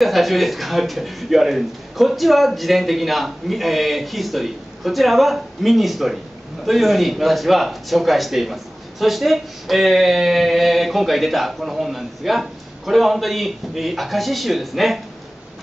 が最初ですか？って言われるんです。こっちは自伝的な、えー、ヒストリー。こちらはミニストリー。というふうに私は紹介しています。そして、えー、今回出たこの本なんですがこれは本当に、えー、証集ですね。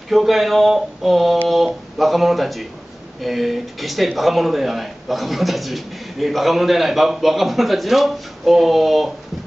教会の若者たち、えー、決してバカ者ではない。若者たち、えー、バカ者ではない。若者たちの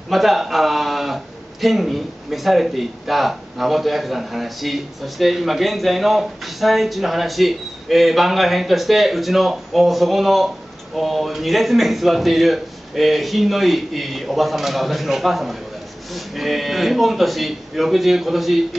またあ天に召されていった元ヤクザの話そして今現在の被災地の話、えー、番外編としてうちのそこの2列目に座っている、えー、品のいいおば様が私のお母様でございます、えー、御年60今年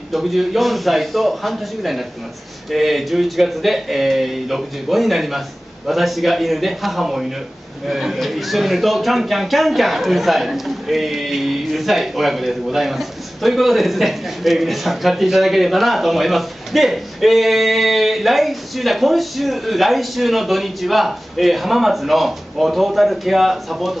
64歳と半年ぐらいになってます、えー、11月で、えー、65になります。私が犬で母も犬えー、一緒にいるとキャンキャンキャンキャンうるさい、えー、うるさい。親子でございます。ということでですね、えー、皆さん買っていただければなと思います。で、えー、来週だ今週来週の土日は、えー、浜松のトータルケアサポート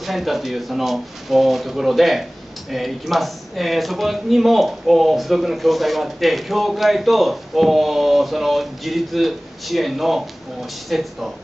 センターというそのところでえー、行きます、えー、そこにも付属の教会があって教会とその自立支援の施設と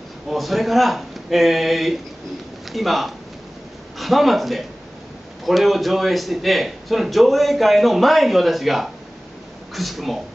それから、えー、今浜松でこれを上映しててその上映会の前に私がくしくも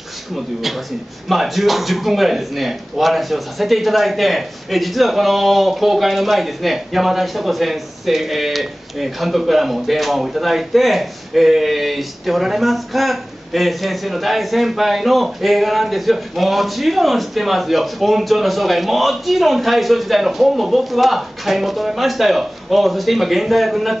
くしくもというおかしいまあ 10, 10, 分ぐらいですねお話をさせていただいて、え実はこの公開の前にですね山田仁子先生、えー、監督からも電話をいただいて、えー、知っておられますか？えー、先生の大先輩の映画なんですよ。もちろん知ってますよ。音調の生涯もちろん大正時代の本も僕は買い求めましたよ。おそして今現代役になっ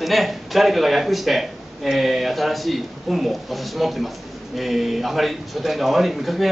てね誰かが訳して、えー、新しい本も私持ってます、えー、あまり書店であまり見かけ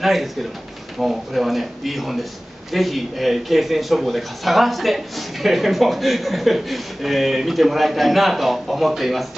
ないですけども。もうこれはねいい本です。ぜひ、えー、経線処方で探して、えもう えー、見てもらいたいなと思っています。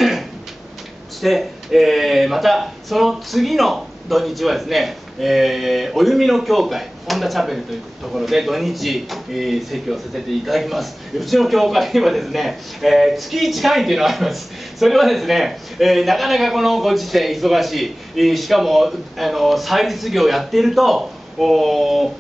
して、えー、またその次の土日はですね、えー、お弓の教会本田チャペルというところで土日、えー、説教させていただきます。うちの教会にはですね、えー、月1会員というのがあります。それはですね、えー、なかなかこのご時世忙しい、え、しかもあの祭日業をやっていると土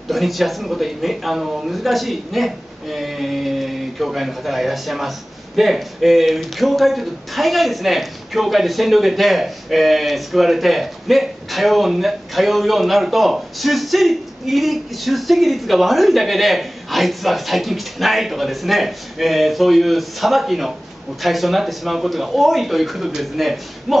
日休むことめあの難しいね、え、教会の方がいらっしゃいます。で、えー、教会というと大概ですね教会で洗礼を受けて、えー、救われて、ね、通う通うようになると出席出席率が悪いだけであいつは最近来てないとかですね、えー、そういう裁きの対象になってしまうことが多いということでですね。もう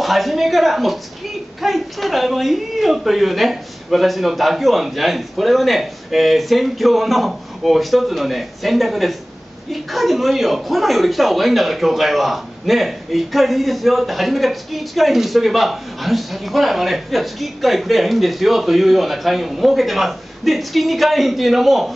初めからもう月1回来たらもういいよというね私の妥協案じゃないんです。これはね、えー、宣教の一つのね戦略です。1回でもいいよ。来ないより来た方がいいんだから教会は。ね。1回でいいですよって初めから月1回にしとけばあの人先来ないわね。いや月1回くればいいんですよというような会員も設けてます。で月2会員っていうのも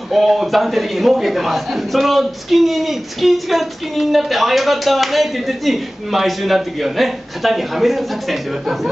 暫定的に設けてます。その月2に月1から月2になってああよかったわねって言ってうちに毎週なっていくよね。型にはめる作戦って言われてますね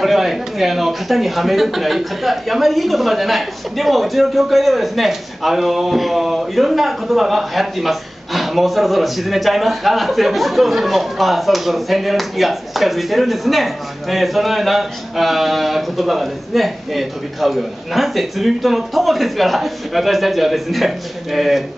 これはねあの型にはめるっていうのは型あまりいい言葉じゃない。でもうちの教会ではですねあのー、いろんな言葉が流行っています。あ もうそろそろ沈めちゃいます。かなんてそうす。るともう あそろそろ洗礼の時期が近づいてるんですね、えー、そのようなあ言葉がですね、えー、飛び交うような。なんせ罪人の友ですから 私たちはですね、え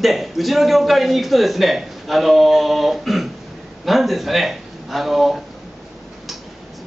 ー、でうちの業界に行くとですねあの何 ですかねあの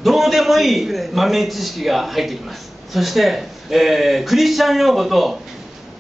どうでもいい豆知識が入ってきます。そして、えー、クリスチャン用語と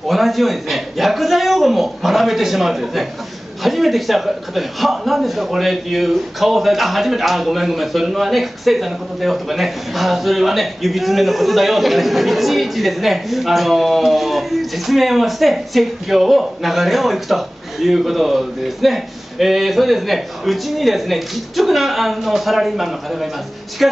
同じようにですね薬剤用語も学べてしまうとですね初めて来た方に「は何ですかこれ」っていう顔をされて「あ初めてあごめんごめんそれのはね覚醒剤のことだよ」とかね「あそれはね指爪のことだよ」とかねいちいちですね、あのー、説明をして説教を流れをいくということでですね。えー、それですねうちにですね実直なあのサラリーマンの方がいます。しか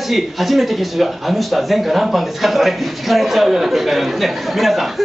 し初めて聞いたあの人は前科何班ですか？とかね聞かれちゃうような教会なんですね。皆さん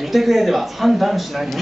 見てくれでは判断しない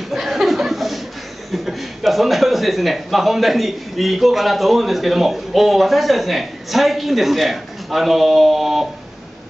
だそんなことでですね、まあ、本題に行こうかなと思うんですけども。お私はですね最近ですねあの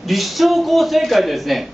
ー、立正厚生会とですね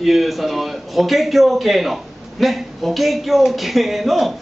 いうその法華経系のね法華経系の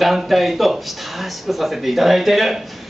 団体と親しくさせていただいている。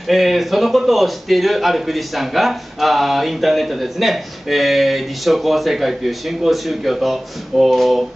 えー、そのことを知っているあるクリスチャンがあインターネットでですね、えー、立正厚生会という新興宗教とお、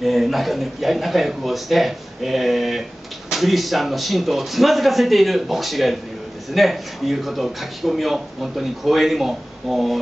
えー、仲仲良くをして、えー、クリスチャンの信徒をつまずかせている牧師がいるというですねいうことを書き込みを本当に光栄にも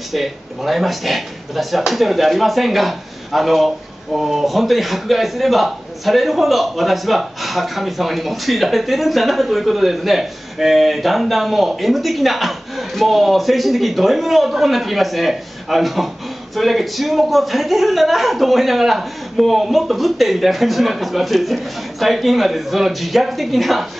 してもらいまして私はペテロでありませんがあの本当に迫害すればされるほど私は神様に用いられてるんだなということですね、えー、だんだんもう M 的な もう精神的ド M の男になってきましてねあのそれだけ注目をされてるんだなと思いながらもうもっとぶってみたいな感じになってしまってですね最近はですねその自虐的な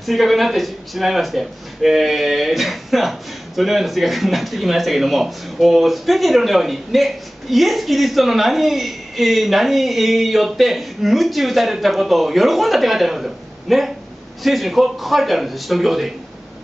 性格になってしまいまして、えー、そのような性格になってきましたけどもおスペテロのようにねイエス・キリストの名に,、え名によって鞭打たれたことを喜んだって書いてあるんですよ。ね。聖書にこう書かれてあるんです使徒行で。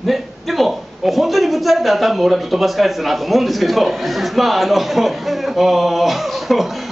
ね。でも本当にぶつられたら多分俺はぶっ飛ばし返すなと思うんですけど まああの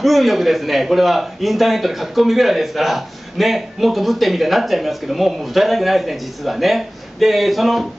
運よくですねこれはインターネットで書き込みぐらいですからねもっとぶってみたいになっちゃいますけどももう歌いたくないですね実はね。でその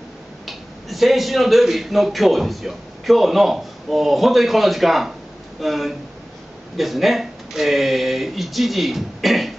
先週の土曜日の今日ですよ。今日の本当にこの時間、うん、ですね、えー、1時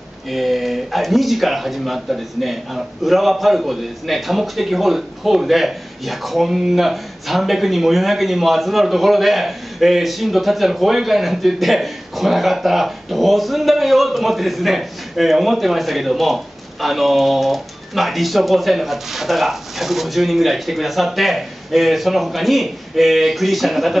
えー、あ2時から始まったですねあの浦和パルコでですね多目的ホールホールでいやこんな300人も400人も集まるところで、えー、新藤達也の講演会なんて言って来なかったらどうすんだろうよと思ってですね、えー、思ってましたけどもあの、まあ、立正高専の方が150人ぐらい来てくださって、えー、その他に、えー、クリスチャンの方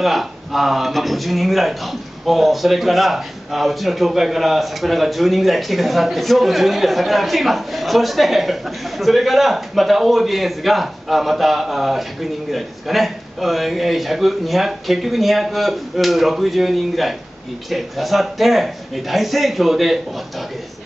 があ、まあ、50人ぐらいと。おそれからあうちの教会から桜が10人ぐらい来てくださって今日も10人ぐらい桜が来ています。そしてそれからまたオーディエンスがあまたあ100人ぐらいですかね、え100 200結局260人ぐらい来てくださって大盛況で終わったわけです。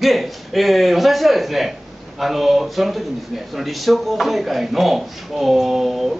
で、えー、私はですねあのその時にですねその立正厚生会の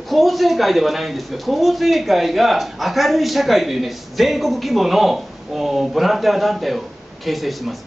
厚生会ではないんですが厚生会が明るい社会というね全国規模のボランティア団体を形成してます。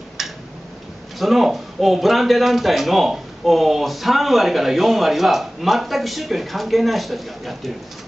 そのボランティア団体の3割から4割は全く宗教に関係ない人たちがやってるんです。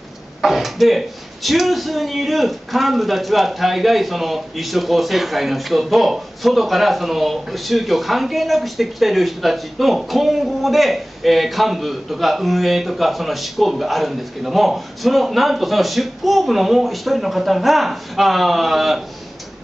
で中枢にいる幹部たちは大概その一生厚生会の人と外からその宗教関係なくしてきている人たちと混合で、えー、幹部とか運営とかその執行部があるんですけどもそのなんとその執行部のもう一人の方があ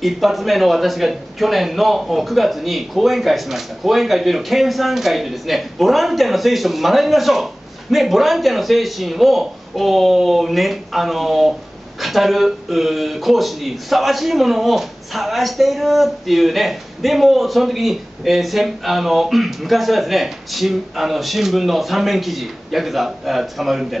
一発目の私が去年の9月に講演会しました。講演会というのを研鑽会でですねボランティアの聖書を学びましょう。ねボランティアの精神をお、ね、あの語る講師にふさわしいものを探しているっていうね。でもその時に、えー、せあの 昔はですね新あの新聞の三面記事ヤクザ捕まるみたい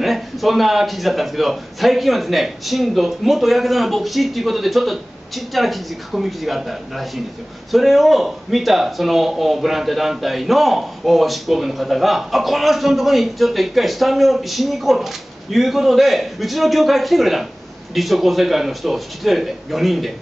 なね。そんな記事だったんですけど最近はですね新藤元ヤクザの牧師っていうことでちょっとちっちゃな記事囲み記事があったらしいんですよ。それを見たそのボランティア団体の執行部の方があこの人のとこにちょっと一回下見をしに行こうということでうちの教会来てくれたの。立正厚生会の人を引き連れて4人で。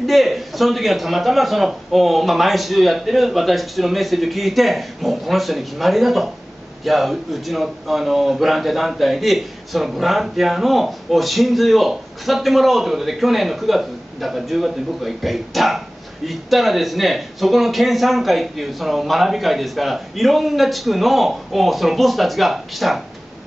でその時はたまたまその、まあ、毎週やってる私のメッセージを聞いてもうこの人に決まりだと。じゃあうちのあのボランティア団体でそのボランティアの真髄を語ってもらおうということで去年の9月だから10月に僕が1回行った。行ったらですねそこの県産会っていうその学び会ですからいろんな地区のそのボスたちが来た。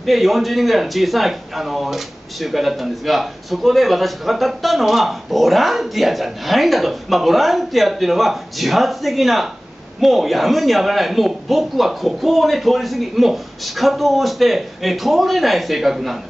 で40人ぐらいの小さなあの集会だったんですがそこで私語ったのはボランティアじゃないんだと、まあ、ボランティアっていうのは自発的なもうやむにやまない。もう僕はここをね通り過ぎもう仕方をして、え通れない性格なんだ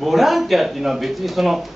ボランティアっていうのは別にその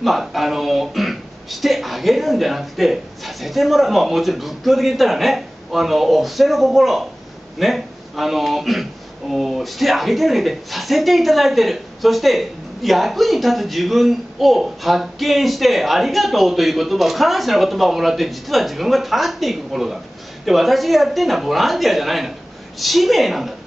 まああの してあげるんじゃなくてさせてもらう、まあ、もちろん仏教的に言ったらねあのお布施の心。ねあの してあげてるんでさせていただいてる。そして役に立つ自分を発見してありがとうという言葉を感謝の言葉をもらって実は自分が立っていくことだと。で私がやってるのはボランティアじゃないなと使命なんだと。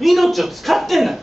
命を使ってんだと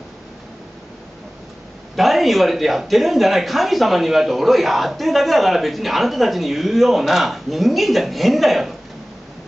誰に言われてやってるんじゃない。神様に言われて俺はやってるだけだから別にあなたたちに言うような人間じゃねえんだよ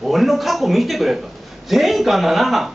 と。俺の過去見てくれと。前科7犯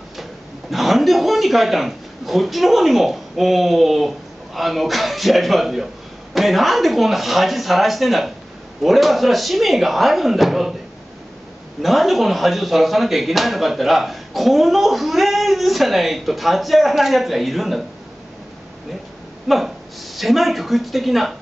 なんで本に書いたの？こっちの方にもおあの書いてありますよ、ね、なんでこんな恥さらしてんだ俺はそれは使命があるんだよって。なんでこの恥をさらさなきゃいけないのかって言ったらこのフレーズじゃないと立ち上がらないやつがいるんだ。ね。まあ狭い局地的な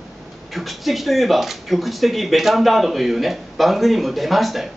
局地的といえば局地的ベタンダードというね番組も出ましたよ。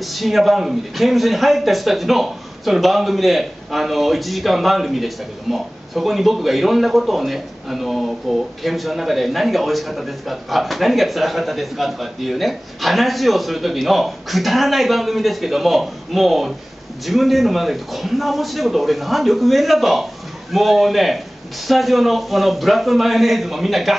深夜番組で。刑務所に入った人たちのその番組であの1時間番組でしたけども。そこに僕がいろんなことをねあのこう刑務所の中で何が美味しかったですかとか何が辛かったですかとかっていうね話をする時のくだらない番組ですけどももう自分で言うのもなんだけどこんな面白いこと俺なんでよく言えるんだと。もうねスタジオのこのブラックマヨネーズもみんなガッ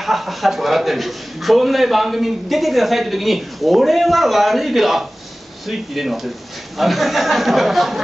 ハッハッハって笑ってる。そんな番組に出てくださいって時に俺は悪いけどあスイッチ入れるの忘れてあ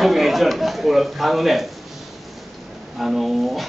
の 僕ね一応あのねあの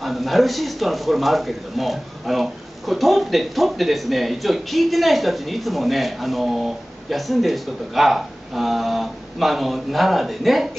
あのナルシストのところもあるけれどもあのこれ取って取ってですね一応聞いてない人たちにいつもねあの休んでる人とかあまああの奈良でね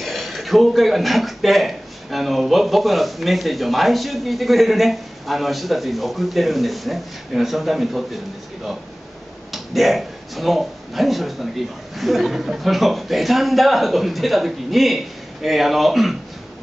教会がなくてあの僕のメッセージを毎週聞いてくれるねあの人たちに送ってるんですね。そのために撮ってるんですけどでその何それしたんだっけ今。このベタンダードに出た時に、えー、あの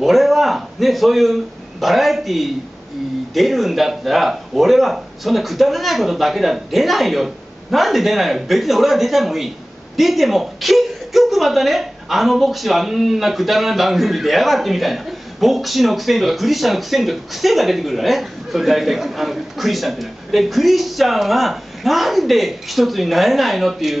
俺はねそういうバラエティー出るんだったら俺はそんなくだらないことだけだ出ないよ。なんで出ないの？別に俺は出てもいい。出ても結局またねあの牧師はあんなくだらない番組で出やがってみたいな。牧師のくせにとかクリスチャンのくせにとか癖が出てくるからね。それ大体あのクリスチャンっていうのは。でクリスチャンはなんで一つになれないのってい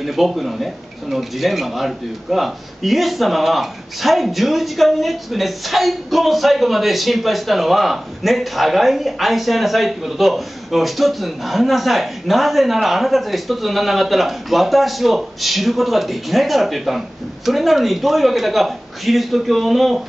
うね僕のねそのジレンマがあるというかイエス様が最十字架にねつくね最後の最後まで心配したのはね互いに愛し合いなさいっていうことと一つになんなさい。なぜならあなたたちが一つにならなかったら私を知ることができないからって言ったの。それなのにどういうわけだかキリスト教の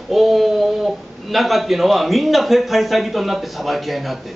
中っていうのはみんなパリサイ人になって裁き合いになってる。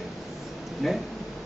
ね。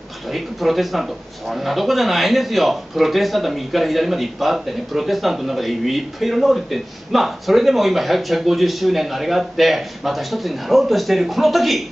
カトリックプロテスタント。そんなとこじゃないんですよ。プロテスタントは右から左までいっぱいあってね。プロテスタントの中でいっぱいいろんなこと言って。まあそれでも今150周年のあれがあってまた一つになろうとしているこの時。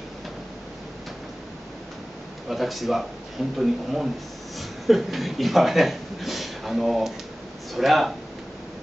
私は本当に思うんです。今はねあのそりゃ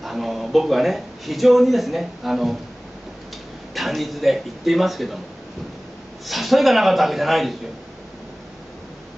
あの僕はね非常にですねあの単日で言っていますけども誘いがなかったわけじゃないですよ。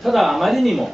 ただあまりにも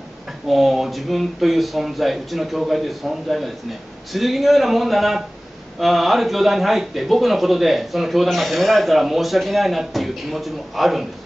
自分という存在うちの教会という存在がですね剣のようなもんだなあある教団に入って僕のことでその教団が責められたら申し訳ないなっていう気持ちもあるんです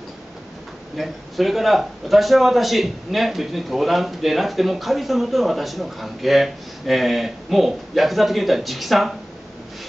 ね、それから私は私、ね、別に教団でなくても神様との私の関係、えー、もうヤクザ的に言ったら直参。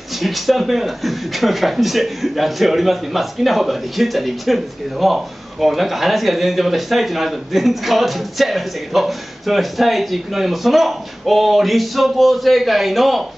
直参のような感じでやっておりますけど、まあ、好きなことができるっちゃできるんですけれどももうなんか話が全然また被災地の話と全然変わってきちゃいましたけどその被災地行くのにもその立正厚生会の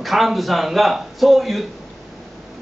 幹部さんがそういう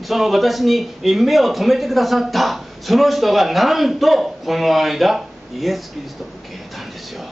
その私に目を留めてくださったその人がなんとこの間イエス・キリストを受け入れたんですよ、ね、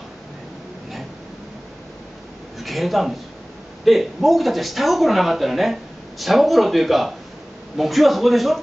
受け入れたんですよ。で僕たちは下心なかったらね下心というか目標はそこでしょ？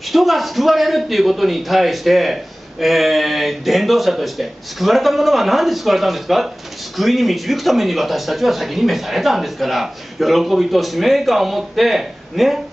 人が救われるっていうことに対して、えー、伝道者として救われた者は何で救われたんですか？救いに導くために私たちは先に召されたんですから喜びと使命感を持ってね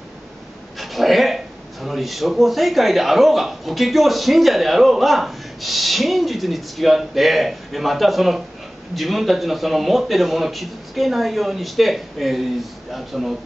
たとえその立正厚生会であろうが法華経信者であろうが真実に付き合ってまたその自分たちのその持ってるものを傷つけないようにして、えー、その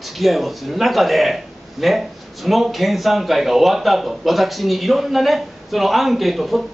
付き合いをする中でねその研鑽会が終わった後私にいろんなねそのアンケートを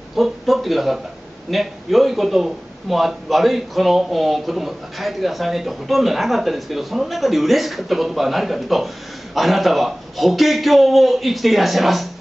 取ってくださった。ね良いことも悪いこのことも変えてくださいねってほとんどなかったですけどその中で嬉しかった言葉は何かというとあなたは法華経を生きていらっしゃいます。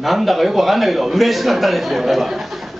なんだかよくわかんないけど嬉しかったですよ俺は。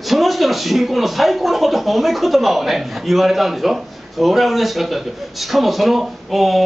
その人の信仰の最高のこと褒め言葉をね言われたんでしょ。それは嬉しかったですよ。しかもその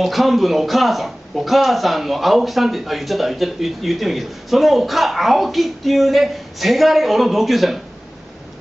幹部のお母さん。お母さんの青木さんってあ言っちゃった言っちゃった言ってもいいけどそのおか青木っていうねせがれ俺の同級生なの。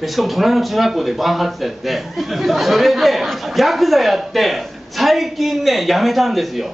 でしかも隣の中学校でバンハって それでヤクザやって最近ね辞めたんですよ。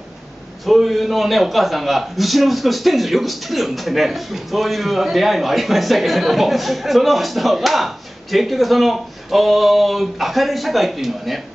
そういうのをねお母さんが「うちの息子知ってんですよ。よく知ってるよ」みたいなね。そういう出会いもありましたけれども その人が結局その明るい社会っていうのはね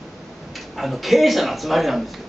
あの経営者の集まりなんですよ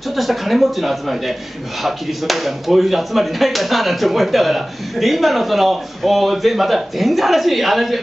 ちょっとした金持ちの集まりでうわキリスト教会もこういう集まりないかななんて思いながらで今のそのおぜまた全然話話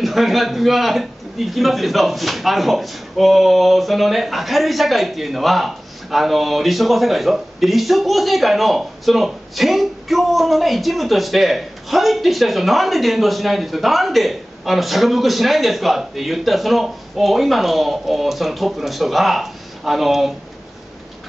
いきますけどあのおそのね明るい社会っていうのはあの立正交世会でしょ？で立正交世会のその宣教のね一部として入ってきた人なんで伝道しないんですか？なんであの釈伏しないんですか？って言ったらそのお今のおそのトップの人があの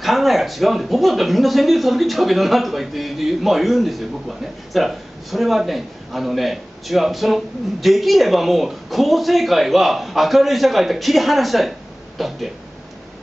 考えが違うんで僕だったらみんな宣伝続けちゃうけどなとか言ってまあ言うんですよ僕はね。そしたらそれはねあのね違うそのできればもう構成会は明るい社会と切り離したい。だって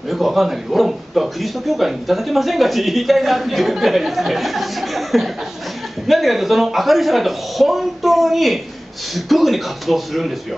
よくわかんないけど俺もだからキリスト教会にいただけませんかって言いたいなっていうぐらいですね。なんでかというとその明るい社会って本当にすっごくね活動するんですよ。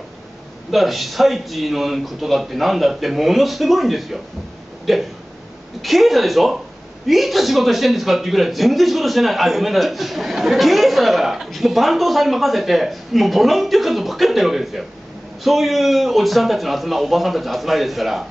だから被災地のことだってなんだってものすごいんですよ。で経営者でしょ？いつ仕事してんですかっていうぐらい全然仕事してない。あごめんなさい。経営者だからもう番頭さんに任せてもうボランティア活動ばっかりやってるわけですよ。そういうおじさんたちの集まりおばさんたちの集まりですから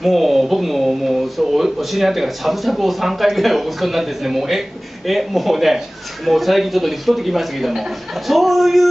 もう僕ももうそうお知り合いになってからしゃぶしゃぶを3回ぐらいお作りになってですねもうええもうねもう最近ちょっと太ってきましたけども。そういう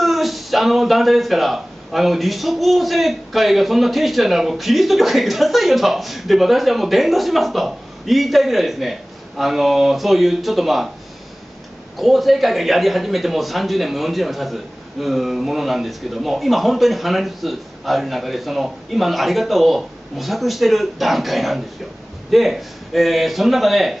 あの団体ですからあの立正構成会がそんな停止したならもうキリスト教会くださいよと。で私はもう伝道しますと。言いたいぐらいですね。あのそういうちょっとまあ構成会がやり始めてもう30年も40年も経つものなんですけども今本当に離れつつある中でその今の在り方を模索してる段階なんですよ。で、えー、その中で、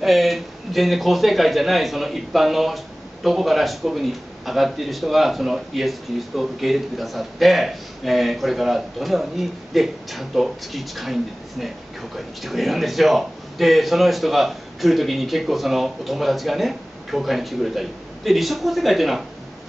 えー、全然構成会じゃないその一般のどこから出国に上がっている人がそのイエス・キリストを受け入れてくださって、えー、これからどのようにでちゃんと月1会員でですね教会に来てくれるんですよ。でその人が来る時に結構そのお友達がね教会に来てくれたり。で立食世界というのは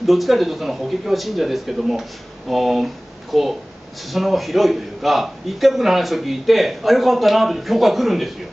どっちかというとその法華経信者ですけどもこう裾野が広いというか一回僕の話を聞いてあよかったなと教会来るんですよ。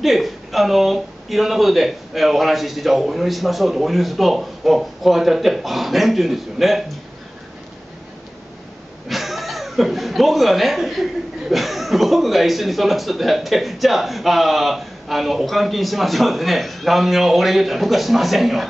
であのいろんなことで、えー、お話ししてじゃあお祈りしましょうとお祈りするとこうやってやって「アーメン」って言うんですよね。僕がね 僕が一緒にその人とやってじゃあああのお監禁しましょうってね難民俺言うたら僕はしませんよ。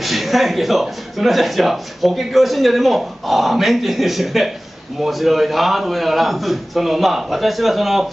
しないけどその人たちは法華経信者でも「アーメン」って言うんですよね。面白いなと思いながらそのまあ私はその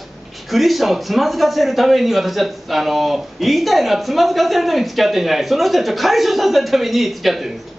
クリスチャンをつまずかせるために私はあの言いたいのはつまずかせるために付き合ってるんじゃない。その人たちを解消させるために付き合ってるんです。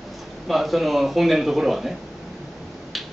まあその本音のところはね。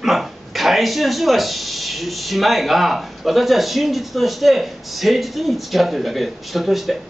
まあ回収しはしまいが私は真実として誠実に付き合ってるだけで人として。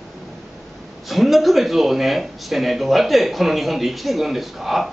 そんな区別をねしてねどうやってこの日本で生きていくんですか？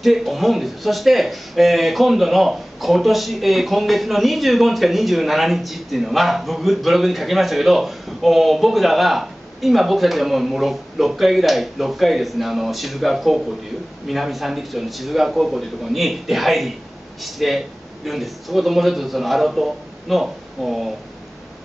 って思うんですそして、えー、今度の今年、えー、今月の25日から27日っていうのは僕ブログに書きましたけどお僕らが今僕たちはもう 6, 6回ぐらい6回ですねあの静川高校という南三陸町の静川高校というところに出入りしてるんです。そこともう一つそのアロトの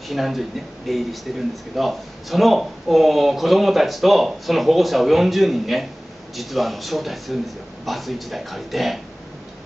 避難所にね出入りしてるんですけどその子供たちとその保護者を40人ね実はあの招待するんですよ。バス1台借りて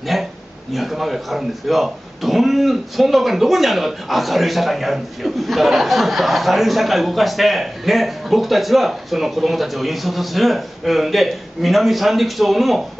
ね。200万ぐらいかかるんですけどどんそんなお金どこにあるのか明るい社会にあるんですよ。だから明るい社会を動かしてね僕たちはその子供たちを引率する、うん、で南三陸町の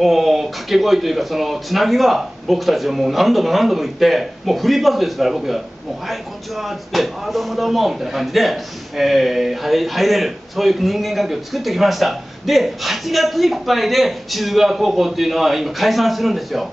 掛け声というかそのつなぎは僕たちはもう何度も何度も行ってもうフリーパスですから僕は「もうはいこんにちは」っつって「ああどうもどうも」みたいな感じで、えー、入れる。そういう人間関係を作ってきました。で8月いっぱいで静川高校っていうのは今解散するんですよ。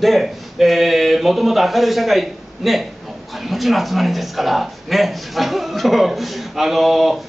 で、えー、もともと明るい社会ねお金持ちの集まりですからね あの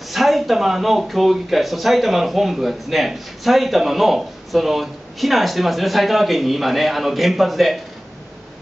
埼玉の協議会そう埼玉の本部がですね埼玉のその避難してますね埼玉県に今ねあの原発で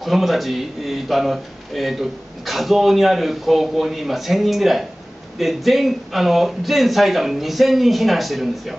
子供たち、えーとあのえーと、加須にある高校に今1000人ぐらい。で全あの全埼玉に2000人避難してるんですよ。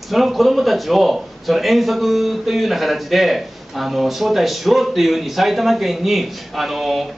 その子供たちをその遠足というような形であの招待しようっていうふうに埼玉県にあの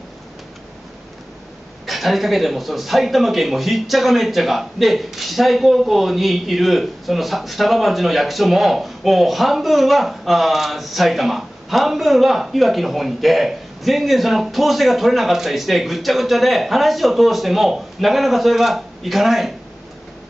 語りかけてもその埼玉県もひっちゃかめっちゃか。で被災高校にいるその双葉町の役所ももう半分はあ埼玉。半分はいわきの方にいて全然その統制が取れなかったりしてぐっちゃぐちゃで話を通してもなかなかそれがいかない。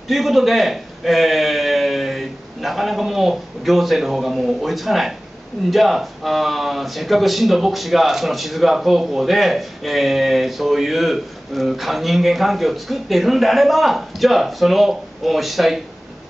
ということで、えー、なかなかもう行政の方がもう追いつかない。じゃああせっかく新藤牧師がその静川高校で、えー、そういう人間関係を作っているんであればじゃあその被災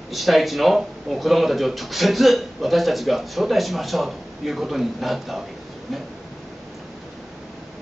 被災地の子どもたちを直接私たちが招待しましょうということになったわけですよね。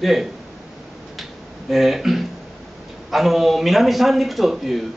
で、えー、あの南三陸町っていう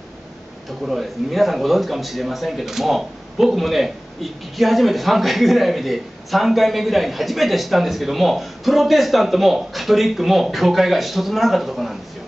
ところはですね皆さんご存知かもしれませんけども僕もね行き始めて3回ぐらい目で3回目ぐらいに初めて知ったんですけどもプロテスタントもカトリックも教会が一つもなかったとこなんですよ。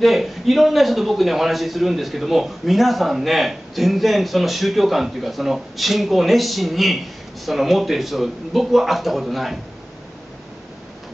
でいろんな人と僕ねお話しするんですけども皆さんね全然その宗教観っていうかその信仰を熱心にその持ってる人僕は会ったことない。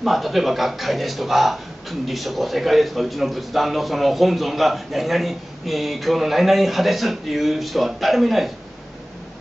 まあ例えば学会ですとか立書構成会ですとかうちの仏壇のその本尊が何々、えー、今日の何々派ですっていう人は誰もいないです。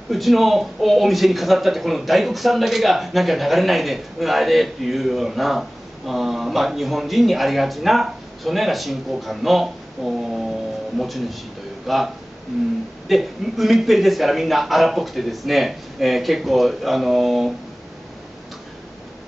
うちのお店に飾ったってこの大黒さんだけがなんか流れないでうんあれでっていうようなあまあ日本人にありがちなそのような信仰観の持ち主というか、うん、で海っぺりですからみんな荒っぽくてですね、えー、結構あのー、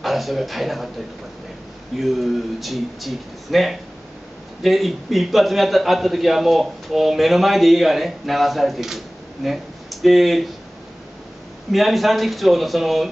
争いが絶えなかったりとかっていう地地域ですね。で一発目会った会った時はもう目の前で家がね流されていく。ね。で南三陸町のその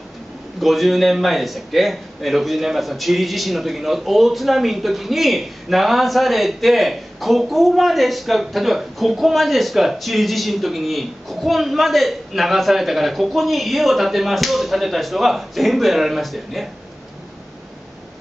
50年前でしたっけ？60年前そのチリ地震の時の大津波の時に流されてここまでしか例えばここまでしかチリ地震の時にここまで流されたからここに家を建てましょうって建てた人が全部やられましたよね。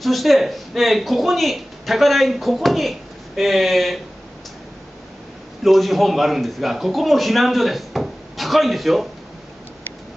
そして、えー、ここに高台ここに、えー、老人ホームがあるんですがここも避難所です。高いんですよ。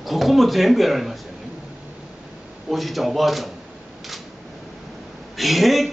ここも全部やられましたよね。おじいちゃんおばあちゃんも。え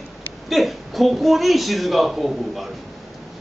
ー、でここに静川高校がある。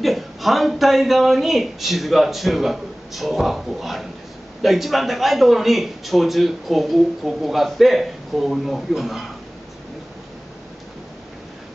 で反対側に静川中学小学校があるんです。だ一番高いところに小中高校高校があってこのような。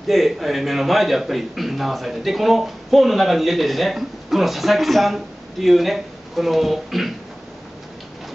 で、えー、目の前でやっぱり 流されてでこの本の中に出てるねこの佐々木さんっていうねこの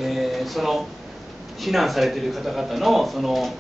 えー、その避難されている方々のその、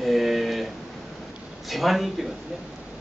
えー、世話人というかですね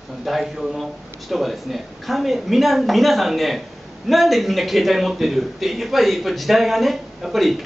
その代表の人がですねみな皆さんねなんでみんな携帯持ってるってやっぱりやっぱ時代がねやっぱり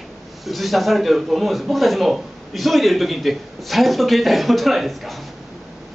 映し出されてると思うんです僕たちも急いでる時って財布と携帯持たないですか？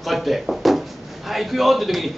こうやって「はい行くよ」って時に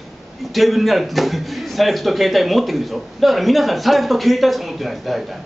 テーブルにある 財布と携帯持ってくでしょ？だから皆さん財布と携帯しか持ってないです大体。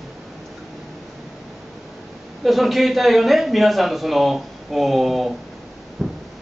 でその携帯がね皆さんのその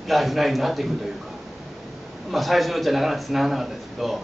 ライフラインになっていくというかまあ最初のうちはなかなか繋がらなかったですけど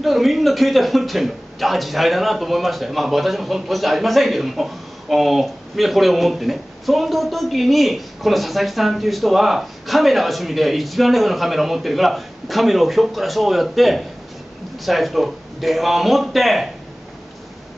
だからみんな携帯持ってるの。ああ時代だなと思いましたよ。まあ私もその年じゃありませんけどもおみんなこれを持ってね。その時にこの佐々木さんっていう人はカメラが趣味で一眼レフのカメラを持ってるからカメラをひょっからしょうやって財布と電話を持って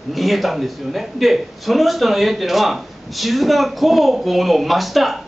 逃げたんですよね。でその人の家っていうのは静川高校の真下。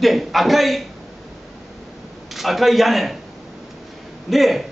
で赤い赤い屋根。で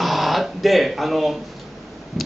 あであの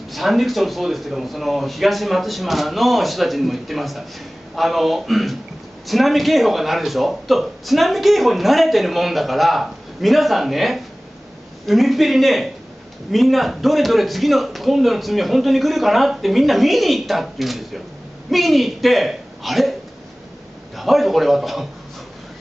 三陸町もそうですけどもその東松島の人たちにも言ってました。あの 津波警報が鳴るでしょ？と津波警報に慣れてるもんだから皆さんね海っぺりねみんなどれどれ次の今度の罪は本当に来るかなってみんな見に行ったって言うんですよ。見に行ってあれ？やばいぞこれはと。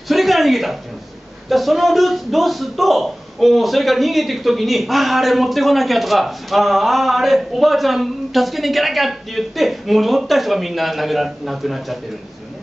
それから逃げたって言うんですだそのロスとおそれから逃げていく時にあああれ持ってこなきゃとかあああれおばあちゃん助けに行かなきゃって言って戻った人がみんな亡くな亡くなっちゃってるんですよね。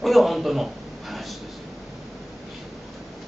これが本当の話です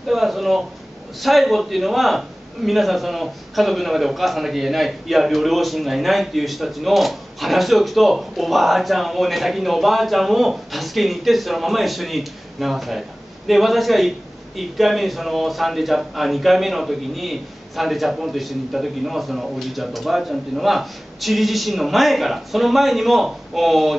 だからその最後っていうのは皆さんその家族の中でお母さんだけいないいや両親がいないっていう人たちの話を聞くとおばあちゃんを寝たきりのおばあちゃんを助けに行ってそのまま一緒に流された。で私が1回目にそのサンデージャあ2回目の時にサンデージャポンと一緒に行った時のそのおじいちゃんとおばあちゃんっていうのはチリ地震の前からその前にもお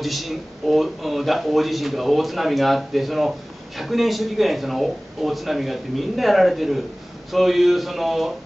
地震大大地震とか大津波があってその100年周期ぐらいにその大津波があってみんなやられてるそういうその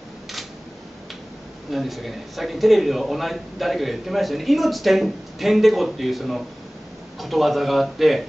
何でしたっけね最近テレビで同じ誰かが言ってましたよね。命てんてんでこっていうそのことわざがあって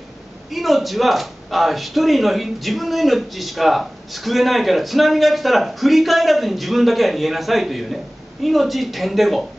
命はあ一人の自分の命しか救えないから津波が来たら振り返らずに自分だけは逃げなさいというね。命てんでこ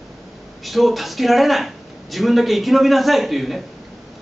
人を助けられない。自分だけ生き延びなさいというね。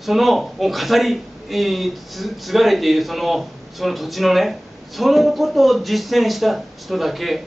その語り、えー、継がれているそのその土地のねそのことを実践した人だけ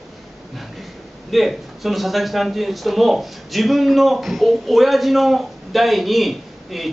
なんです。でその佐々木さんっていう人も自分のお親父の代に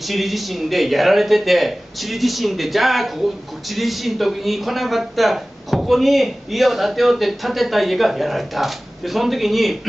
チリ地震でやられててチリ地震でじゃあここチリ地震の時に来なかったここに家を建てようって建てた家がやられた。でその時に、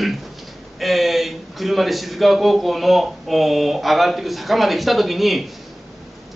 えー、車で静川高校の上がっていく坂まで来た時に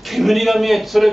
煙が見えてそれ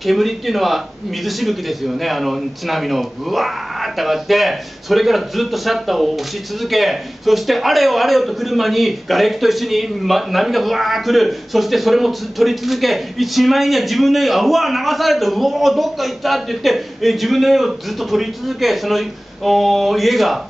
煙っていうのは水しぶきですよね。あの津波のブワーって上がってそれからずっとシャッターを押し続けそしてあれよあれよと車に瓦礫と一緒に、ま、波がブワー来る。そしてそれも取り続けしまいには自分の家がうわー流された。うおどっか行ったって言って、え自分の家をずっと取り続けそのお家が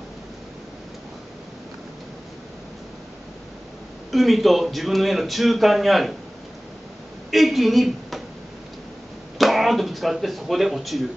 海と自分の家の中間にある。駅にーンとぶつかってそこで落ちる。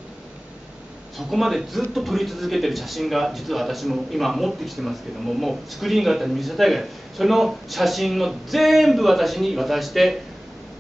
そこまでずっと撮り続けてる写真が実は私も今持ってきてますけどももうスクリーンがあったら見せたいぐらい。その写真の全部私に渡して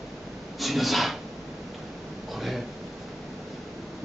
「しんさんこれ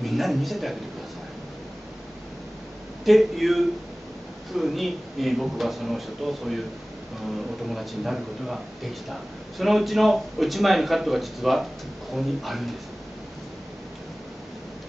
みんなに見せてあげてください」っていうふうに、え、僕はその人とそういう、お友達になることができた。そのうちの1枚のカットが実はここにあるんです。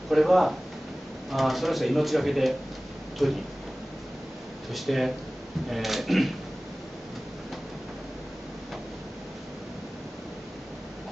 これはあその人は命がけで取りそして、えー、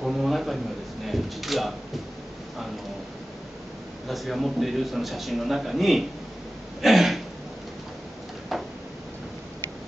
この中にはですね実はあの私が持っているその写真の中に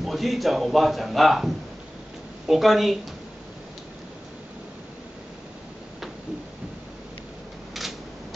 おじいちゃんおばあちゃんが丘に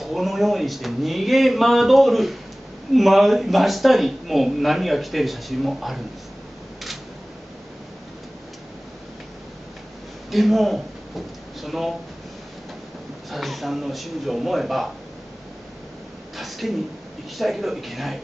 このようにして逃げ惑る真真下にもう波が来てる写真もあるんです。でもその佐々木さんの心情を思えば助けに行きたいけど行けない。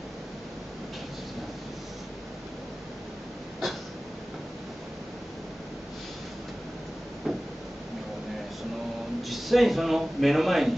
実際にその目の前に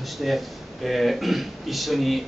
そして、えー、一緒に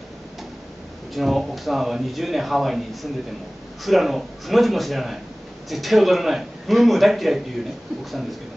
うちの奥さんは20年ハワイに住んでてもフラのふの字も知らない。絶対踊らない。ムームー大嫌いっていうね奥さんですけど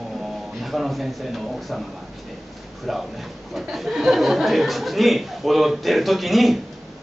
も。中野先生の奥様が来てフラをねこうやって踊ってる時に踊ってる時に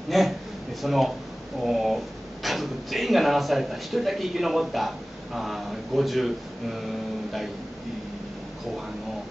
ねその家族全員が流された。一人だけ生き残ったあ50代後半の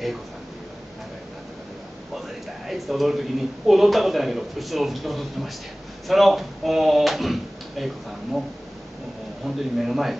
英子さんっていう仲良くなった方が踊りたいって踊る時に踊ったことないけど後ろをずっと踊ってましてその 英子さんも本当に目の前で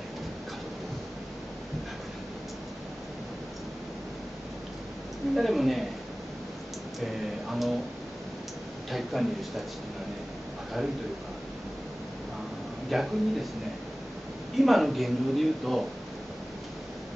みんなでもね、えー、あの体育館にいる人たちっていうのはね明るいというか逆にですね今の現状で言うと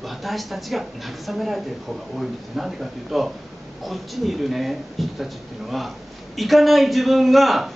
私たちが慰められてる方が多いんです。なんでかというとこっちにいるね人たちっていうのは行かない自分が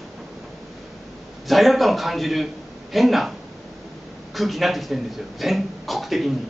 罪悪感を感じる変な空気になってきてるんですよ。全国的に。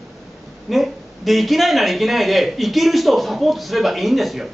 ね。で行けないなら行けないで行ける人をサポートすればいいんですよ。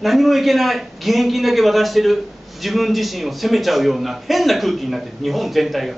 何もいけない義援金だけ渡してる自分自身を責めちゃうような変な空気になって日本全体が。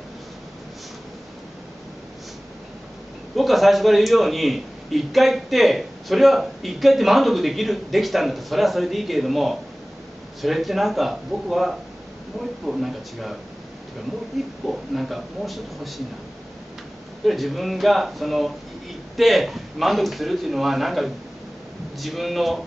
僕は最初から言うように1回ってそれは1回って満足できるできたんだったらそれはそれでいいけれどもそれってなんか僕はもう一歩なんか違う。てかもう一歩なんかもう一つ欲しいな。それ自分がその行って満足するっていうのはなんか自分の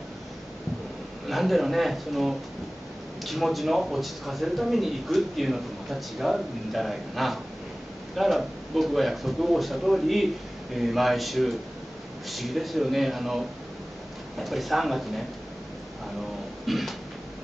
なんだろうねその気持ちの落ち着かせるために行くっていうのとまた違うんじゃないかな。だから僕は約束をした通り、えー、毎週。不思議ですよね。あのやっぱり3月ねあの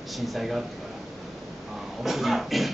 震災があってから。あ本当に、え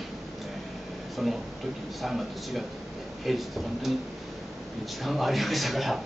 ー、その時3月4月平日本当に時間がありましたから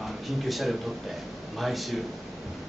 あの緊急車両を取って毎週。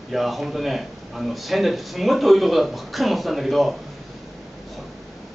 いや本当ねあの仙台ってすごい遠いとこだばっかり思ってたんだけど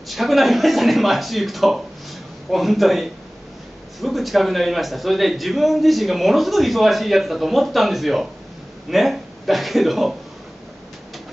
近くなりましたね毎週行くと。本当に。すごく近くなりました。それで自分自身がものすごい忙しいやつだと思ったんですよ。ね？だけど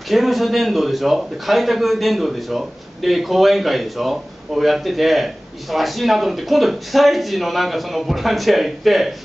刑務所伝道でしょ？で開拓伝道でしょ？で講演会でしょ？をやってて忙しいなと思って今度被災地のなんかそのボランティア行って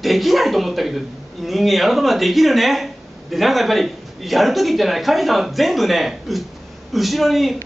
できないと思ったけど人間やろうと思ったらできるね。でなんかやっぱりやる時ってね神様全部ね後ろに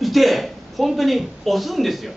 いて本当に押すんですよ。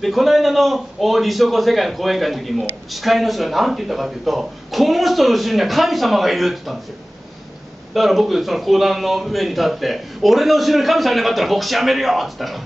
でこの間の立証校世界の講演会の時も司会の人が何て言ったかっていうとこの人の後ろには神様がいるって言ったんですよ。だから僕その講談の上に立って俺の後ろに神様いなかったら牧師やめるよって言ったら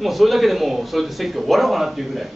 もうそれだけでもうそれで説教終わろうかなっていうぐらい。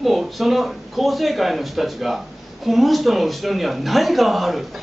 もうその構成会の人たちがこの人の後ろには何かがあるって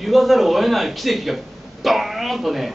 言わざるを得ない奇跡がドーンとね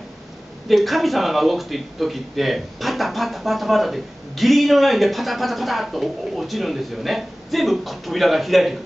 で神様が動く時ってパタパタパタパタってギリギリのラインでパタパタパタっと落ちるんですよね。全部扉が開いていく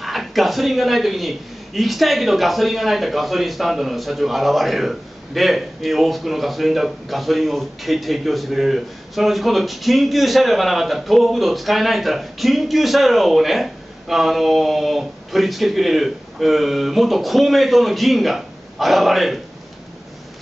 あガソリンがない時に行きたいけどガソリンがないとガソリンスタンドの社長が現れる。で往復のガソリンだガソリンを提供してくれる。そのうち今度緊急車両がなかったら東北道使えないって言ったら緊急車両をね、あのー、取り付けてくれる元公明党の議員が現れる。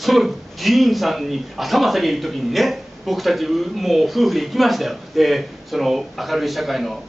その議員さんに頭下げる時にね僕たちもう夫婦で行きましたよ。でその明るい社会の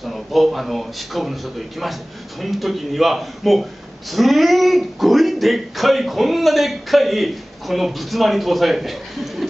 そのあの執行部の人と行きました。その時にはもうすんごいでっかいこんなでっかいこの仏間に通されて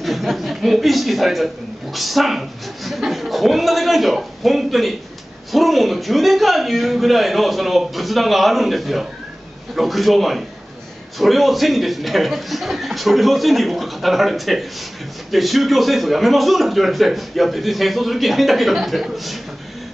もう意識されちゃって牧師さんこんなでかいんですよ。本当に。ソロモンの宮殿かっていうぐらいのその仏壇があるんですよ。6畳間に。それを背にですね それを背に僕は語られてで宗教戦争やめましょうなんて言われていや別に戦争する気ないんだけどって。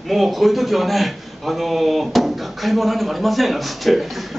もうこういう時はねあのー、学会も何でもありませんなんつっ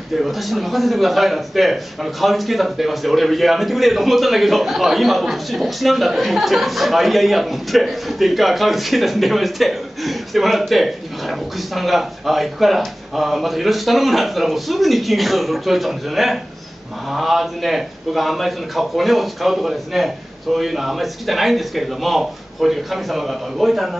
てで私に任せてくださいなんつってあの川内警察電話して俺いややめてくれと思ったんだけどあ今牧師牧師なんだと思ってあいやいやと思ってで一回川内警察に電話してしてもらって今から牧師さんがあ行くからあまたよろしく頼むなって言ったらもうすぐに緊急を取れちゃうんですよねまずね僕はあんまりその骨を使うとかですねそういうのはあんまり好きじゃないんですけれどもこういう神様が動いたんだ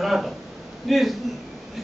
なと。で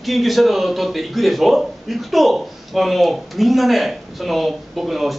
緊急車両を取って行くでしょ？行くとあのみんなねその僕の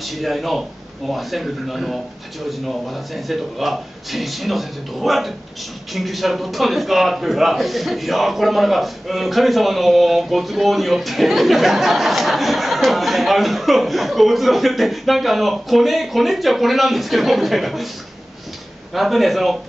知り合いのアッセンブルのあの八王子の和田先生とかが「新藤先生どうやって緊急車両取ったんですか?」って言うから「いやこれもなんか、うん、神様のご都合によって あのご都合によってなんかあのこねこねっちゃこれなんですけど」みたいな。あとねその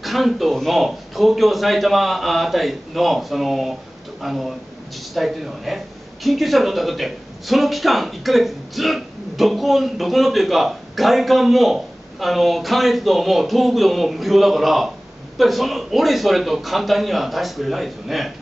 関東の東京埼玉あたりのそのあの自治体っていうのはね緊急車両取ったとってその期間1か月ずっとどこどこのというか外観もあの関越道も東北道も無料だからやっぱりその俺それと簡単には出してくれないですよね。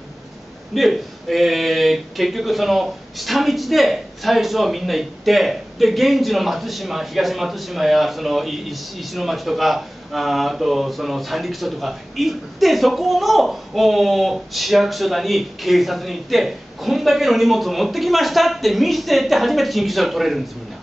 で、えー、結局その下道で最初はみんな行ってで現地の松島東松島やその石巻とかあとその三陸署とか行ってそこの市役所だに警察に行ってこんだけの荷物を持ってきましたって見せて初めて緊急車両取れるんですみんな。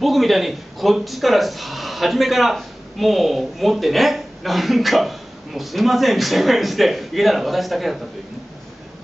僕みたいにこっちから初めからもう持ってねなんかもうすいませんみたいな感じで行けたら私だけだったというね。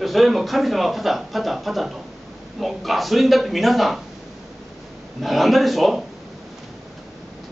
でそれも神様はパタパタパタともうガソリンだって皆さん並んだでしょ？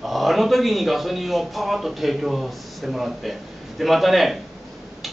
あの時にガソリンをパーッと提供してもらって。でまたね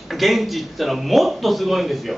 現地行ったらもっとすごいんですよ。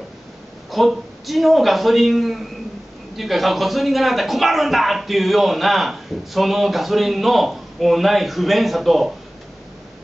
こっちのガソリンっていうかガソリンがなかったら困るんだっていうようなそのガソリンのない不便さと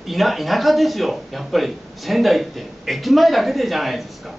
田田舎ですよ。やっぱり仙台って駅前だけでじゃないですか。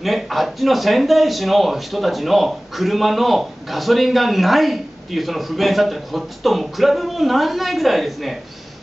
ね、あっちの仙台市の人たちの車のガソリンがないっていうその不便さってこっちとも比べ物にならないぐらいですね。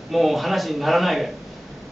もう話にならないぐらい。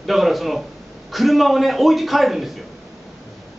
だからその車をね置いて帰るんですよ。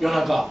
夜中。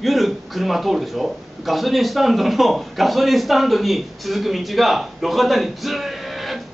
夜車通るでしょ？ガソリンスタンドの ガソリンスタンドに続く道が路肩にずっ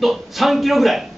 と3キロぐらい。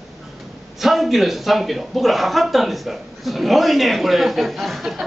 3キロですよ3キロ。僕ら測ったんですから。すごいねこれって。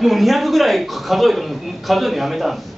もう200ぐらい数えても数えるのやめたんです。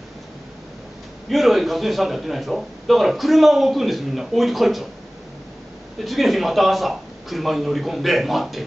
夜はガソリンスタやってないでしょ？だから車を置くんですみんな。置いて帰っちゃう。で次の日また朝車に乗り込んで待ってる。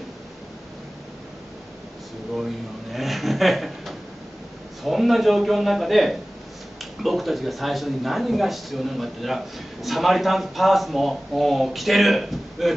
すごいよね。そんな状況の中で僕たちが最初に何が必要なのかって言ったらサマリタンパースも来てる。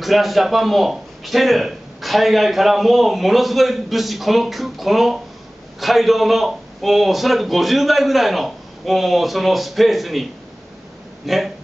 クラッシュジャパンも来てる。海外からもうものすごい物資このこの街道のおそらく50倍ぐらいのおそのスペースにね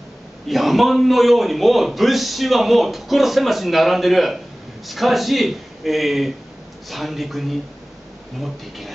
山のようにもう物資はもう所狭しに並んでる。しかし、えー、三陸に持っていけない。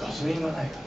ガソリンがないか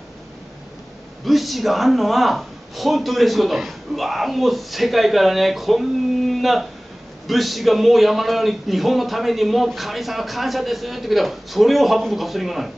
ら。物資があるのは本当嬉しいこと。うわもう世界からねこんな物資がもう山のように日本のためにもう神様感謝ですって言うけどそれを運ぶガソリンがない。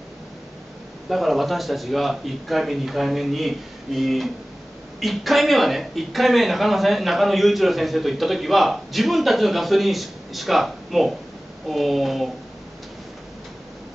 だから私たちが1回目2回目に1回目はね1回目中野中野雄一郎先生と行った時は自分たちのガソリンしかもう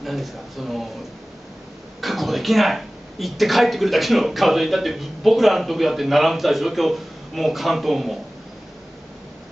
何ですかその確保できない。行って帰ってくるだけのガソリン。だって僕らの時だって並んでたでしょ今日。もう関東も。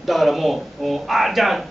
だからもうあじゃあ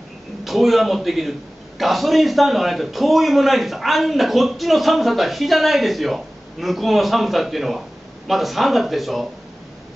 灯油は持っていける。ガソリンスタンドがないと灯油もないです。あんなこっちの寒さとは比じゃないですよ。向こうの寒さっていうのは。まだ3月でしょ？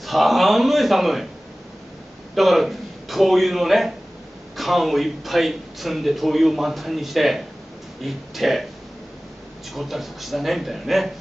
寒い寒い。だから灯油のね缶をいっぱい積んで灯油を満タンにして行って事故ったら即死だねみたいなね。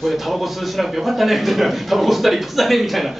これでタバコ吸うしなくてよかったねみたいな。タバコ吸ったら一発だねみたいな。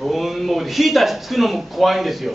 もうヒーターつくのも怖いんですよ。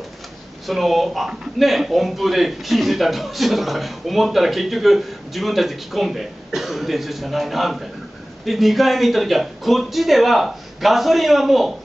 そのあね温風で火ついたらどうしようとか思ったら結局自分たちで着込んで運転するしかないなみたいな。で2回目行った時はこっちではガソリンはも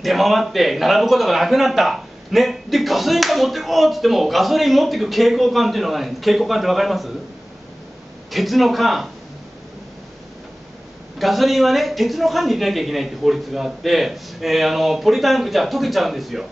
う出回って並ぶことがなくなった。ね。でガソリンが持ってこうっつってもガソリン持っていく蛍光管っていうのがね蛍光管って分かります？鉄の缶。ガソリンはね鉄の缶に入れなきゃいけないって法律があって、えー、あのポリタンクじゃ溶けちゃうんですよ。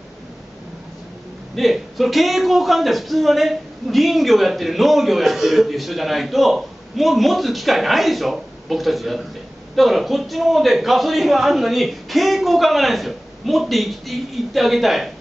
でその蛍光管って普通はね林業やってる農業やってるっていう人じゃないともう持つ機会ないでしょ。僕たちだって。だからこっちの方でガソリンがあるのに蛍光管がないんですよ。持っていってあげたい。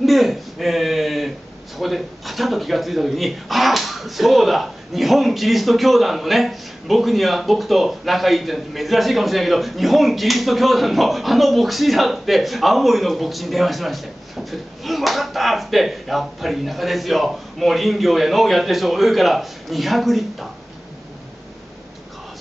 で、えー、そこではたと気が付いた時にああそうだ。日本キリスト教団のね僕には僕と仲いいって珍しいかもしれないけど日本キリスト教団のあの牧師だって青森の牧師に電話しまして。それで「うん分かった」っつってやっぱり田舎ですよ。もう林業や農業やってる人が多いから200リッター。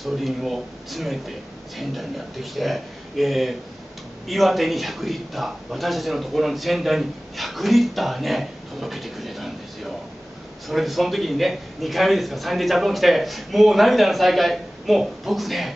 ソリンを詰めて仙台にやってきて、えー、岩手に100リッター私たちのところに仙台に100リッターね届けてくれたんですよ。それでその時にね2回目ですかサンデージャポン来てもう涙の再会。もう僕ね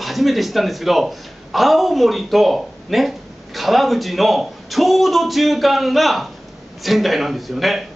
初めて知ったんですけど青森とね川口のちょうど中間が仙台なんですよね。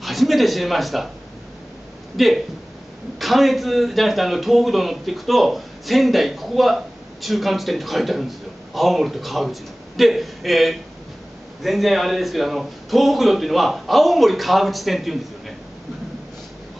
初めて知りました。で関越じゃなくてあの東北道乗っていくと仙台ここが中間地点って書いてあるんですよ。青森と川口の。で、えー、全然あれですけどあの東北道っていうのは青森川口線っていうんですよ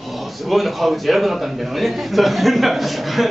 ああすごいな川口偉くなったみたいなね。そんな感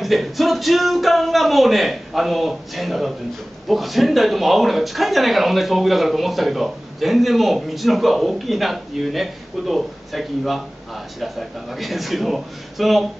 じでその中間がもうねあの仙台だって言うんですよ。僕は仙台とも青森が近いんじゃないかな同じ東北だからと思ってたけど全然もう道の区は大きいなっていうねことを最近は知らされたわけですけどもその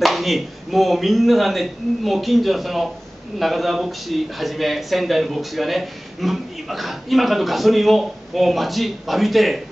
時にもうみんなさんねもう近所のその中澤牧師はじめ仙台の牧師がね今か今かとガソリンを待ちわびて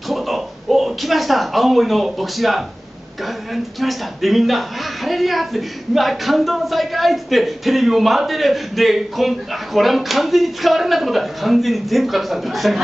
とうとう来ました青森の牧師が来ました。でみんな「あハレルヤ!」っつって「うわ感動の再会!」っつってテレビも回ってる。でこんあこれはもう完全に使われるなと思った。ら完全に全部カットされてましたね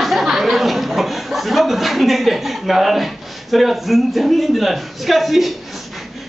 すごく残念でならない。それは全然残念でならない。しかし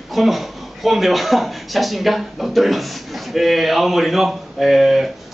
この本では写真が載っております、えー、青森の、えー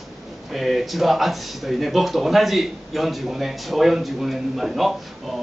えー、千葉淳というね僕と同じ45年昭和45年生まれの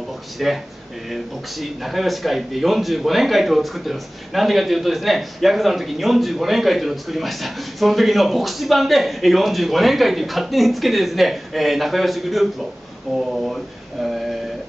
牧師で、えー、牧師仲良し会で45年会というのを作っております。なんでかというとですねヤクザの時に45年会というのを作りました。その時の牧師版で45年会という勝手につけてですね、えー、仲良しグループをお、え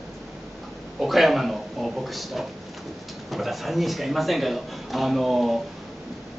ー、岡山の牧師とまた3人しかいませんけどあのー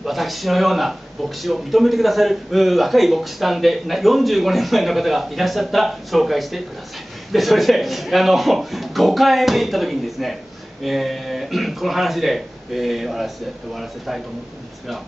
私のような牧師を認めてくださる若い牧師さんで45年前の方がいらっしゃったら紹介してください。でそれであの5回目行った時にですね、えー、この話で、えー、終わらせ終わらせたいと思ったんですが、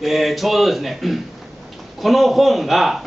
えー、ちょうどですね この本が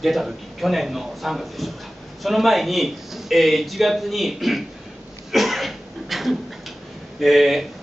出た時去年の3月でしょうか。その前に、えー、1月に えー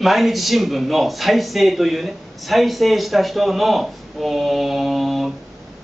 毎日新聞の再生というね再生した人の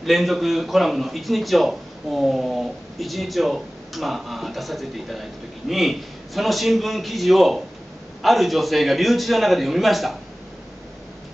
連続コラムの1日を1日を、まあ、出させていただいた時にその新聞記事をある女性が留置の中で読みました。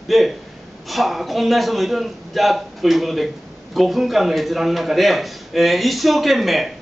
ではあこんな人もいるんだということで5分間の閲覧の中で、えー、一生懸命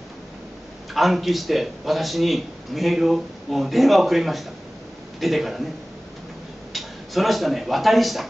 暗記して私にメールを電話をくれました。出てからね。その人ね渡りした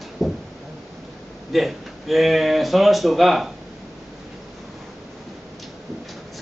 で、えー、その人が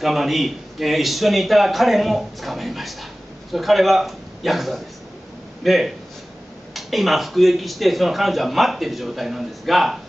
捕まり、えー、一緒にいた彼も捕まりました。それ彼はヤクザです。で今服役してその彼女は待ってる状態なんですが、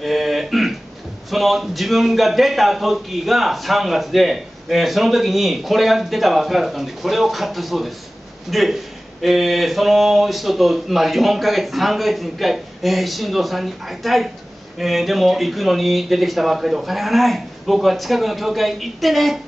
えー、その自分が出た時が3月で、えー、その時にこれが出たばっかりだったのでこれを買ったそうです。でえー、その人と、まあ、4ヶ月3ヶ月に1回、えー、新藤さんに会いたい、えー、でも行くのに出てきたばっかりでお金がない。僕は近くの教会行ってね。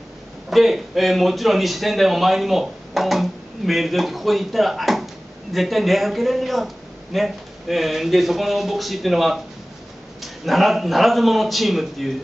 で、えー、もちろん西仙台も前にもメールでここに行ったら絶対出会い受けれるよ、ね。えー、でそこの牧師っていうのはならならず者チームっていう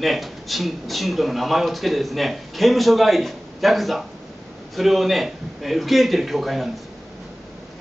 ね信徒の名前を付けてですね刑務所帰りヤクザ。それをね、えー、受け入れてる教会なんです。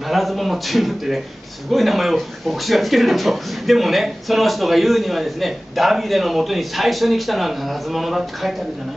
ならず者チームってねすごい名前を牧師がつけると。でもねその人が言うにはですねダビデのもとに最初に来たのはならず者だって書いてあるじゃない？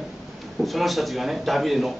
その人たちがねダビデの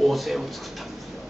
王政を作ったんですよ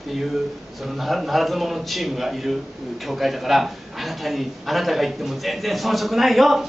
っていうそのならず者チームがいる教会だからあなたにあなたが言っても全然遜色ないよ。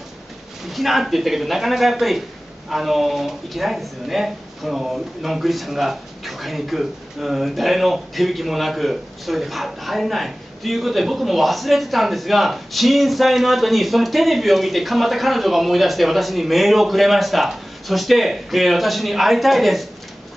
行きなって言ったけどなかなかやっぱりあの行けないですよね。このノンクリスチャンが教会に行く、うん、誰の手引きもなく一人でパッと入れないということで僕も忘れてたんですが震災の後にそのテレビを見てまた彼女が思い出して私にメールをくれました。そして、えー、私に会いたいです。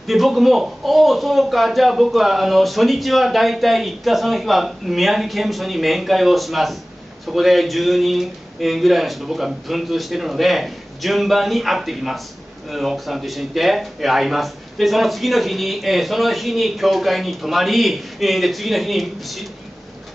で僕もおおそうか。じゃあ僕はあの初日は大体行ったその日は宮城刑務所に面会をします。そこで10人ぐらいの人と僕は文通してるので順番に会ってきます。奥さんと一緒に行って会います。でその次の日に、えその日に教会に泊まり、えで次の日に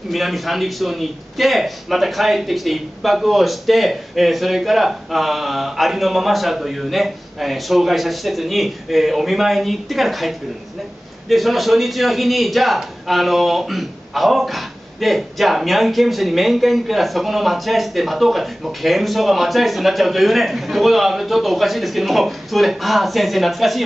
南三陸町に行ってまた帰ってきて1泊をして、えそれからあありのまま社というね、え障害者施設に、えお見舞いに行ってから帰ってくるんですね。でその初日の日にじゃあ、あの会おうか。でじゃあ宮城刑務所に面会に行くからそこの待合室で待とうか。もう刑務所が待合室になっちゃうというね ところはちょっとおかしいですけども。そこで「ああ先生懐かしい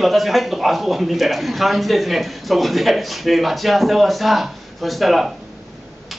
私が入ったとこあそこ」みたいな感じですね。そこで、えー、待ち合わせをした。そしたら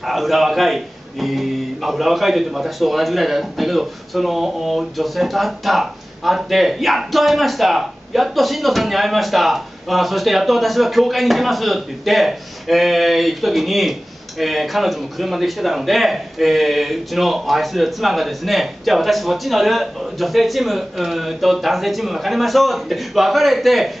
あ裏若いえー、まあ、裏若いといっても私と同じぐらいだったけどその女性と会った。会ってやっと会いました。やっと新藤さんに会いました。あそしてやっと私は教会に行けますって言って、えー、行く時にえー、彼女も車で来てたので、えー、うちの愛する妻がですねじゃあ私こっち乗る女性チームうんと男性チーム分かれましょうって分かれて、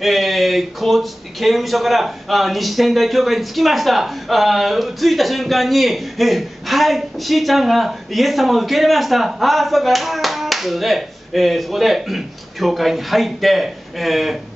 えー、高知刑務所からあ西仙台教会に着きました。あ着いた瞬間に「えー、はいしーちゃんがイエス様を受け入れました。ああそうかああ」ということで、えー、そこで教会に入って、えー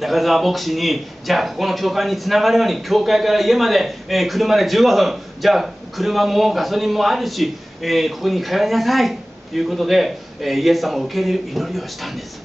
中澤牧師にじゃあここの教会につながるように教会から家まで、えー、車で15分じゃあ車もガソリンもあるし、えー、ここに通いなさいということで、えー、イエス様を受け入れる祈りをしたんです。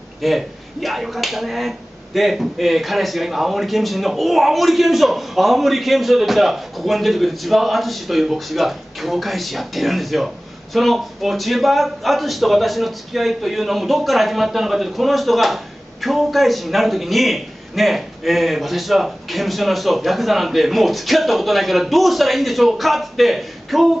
でいやよかったね。で、えー彼氏が今青森刑務所にの。おお青森刑務所！青森刑務所といったらここに出てくる千葉淳という牧師が教会師やってるんですよ。その千葉淳と私の付き合いというのもどこから始まったのかというとこの人が教会師になる時にねえー私は刑務所の人ヤクザなんてもう付き合ったことないからどうしたらいいんでしょうか？っつって教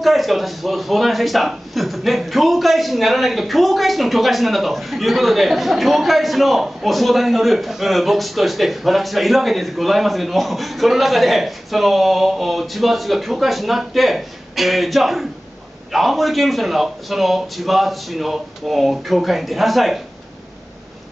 会師が私相相談してきた、ね、教会師にならないけど教会師の教会師なんだと。いうことで教会師のお相談に乗る、うん牧師として私はいるわけですございますけどもその中でそのお千葉淳が教会師になって、えーじゃあ青森刑務所のその千葉淳のお教会に出なさい。と。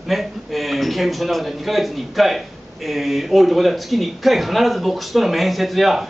ねえー刑務所の中で2ヶ月に1回、えー多いところでは月に1回必ず牧師との面接や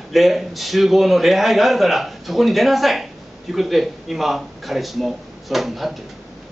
集合の礼拝があるからそこに出なさい。ということで今彼氏もそういうふうになってる。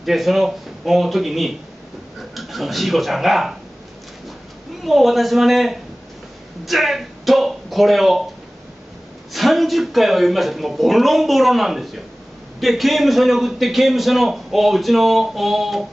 でその時にそのシーコちゃんがもう私はねずっとこれを30回は読みました。ってもうボロンボロンなんですよ。で刑務所に送って刑務所のおうちのおお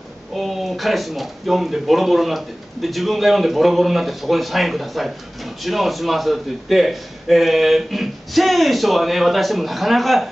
彼氏も読んでボロボロになってで自分が読んでボロボロになってそこにサインください。もちろんしますって言って、えー 聖書はね私もなかなか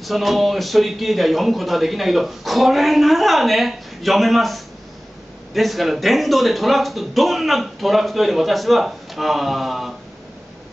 その一人きりでは読むことはできないけどこれならね読めます。ですから電動でトラクトどんなトラクトより私はあ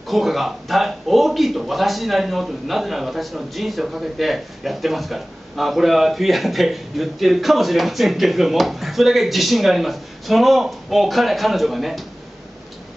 効果が大きいと私なりのなぜなら私の人生をかけてやってますから。あこれは PR で言ってるかもしれませんけれどもそれだけ自信があります。その彼彼女がね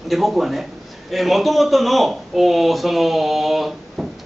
で僕はねもともとのおその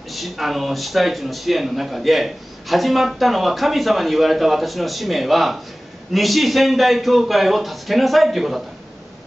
しあの被災地の支援の中で始まったのは神様に言われた私の使命は西仙台教会を助けなさいということだっ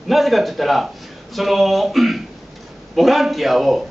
たなぜかって言ったらその ボランティアを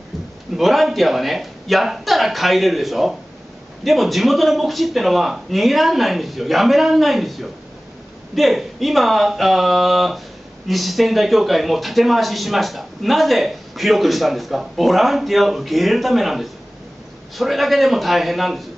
ボランティアはねやったら帰れるでしょ。でも地元の牧師ってのは逃げらんないんですよ。やめらんないんですよ。で今あ西仙台教会も立て回ししました。なぜ広くしたんですか？ボランティアを受け入れるためなんですそれだけでも大変なんです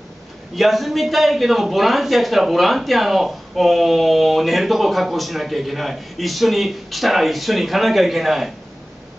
休みたいけどもボランティア来たらボランティアの寝るところ確保しなきゃいけない。一緒に来たら一緒に行かなきゃいけない。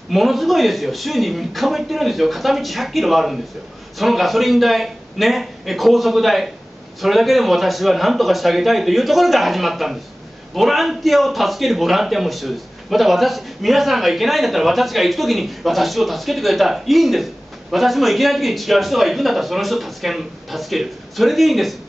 ものすごいですよ。週に3日も行ってるんですよ。片道100キロはあるんですよ。そのガソリン代ね高速代。それだけでも私は何とかしてあげたいというところから始まったんです。ボランティアを助けるボランティアも必要です。また私皆さんが行けないんだったら私が行く時に私を助けてくれたらいいんです。私も行けない時に違う人が行くんだったらその人を助ける助ける。それでいいんです。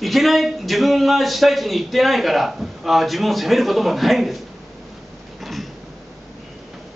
行けない自分が被災地に行ってないからあ自分を責めることもないんです。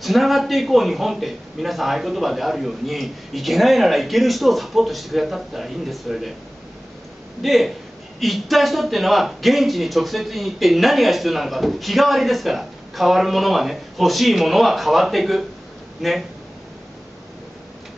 つながっていこう日本って。皆さん合言葉であるように行けないなら行ける人をサポートしてくれたったらいいんですそれで。で行った人っていうのは現地に直接に行って何が必要なのか日替わりですから。変わるものはね欲しいものは変わっていく。ね。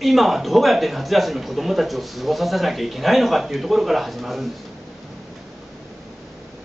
今はどうやって夏休みの子供たちを過ごさせなきゃいけないのかっていうところから始まるんです。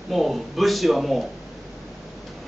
もう物資はも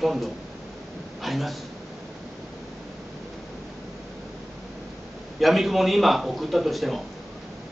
うほとんどあります。闇雲に今送ったとしても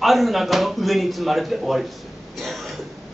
ある中の上に積まれて終わりですよ。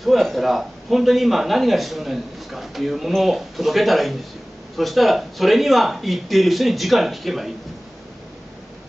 そうやったら本当に今何が必要なんですかっていうものを届けたらいいんですよ。そしたらそれには言っている人に直に聞けばいい。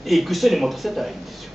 で行く人に持たせたらいいんですよ。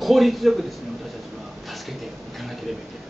効率よくですね私たちは助けていかなければいけない。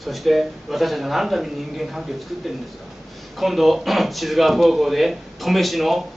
そして私たちは何のために人間関係を作ってるんですか。今度 静川高校で登米市の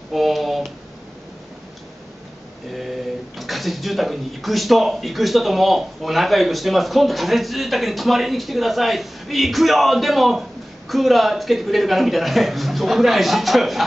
えー仮設住宅に行く人行く人とも仲良くしてます。今度仮設住宅に泊まりに来てください。行くよ！でもクーラーつけてくれるかな？みたいなね。そこぐらい知って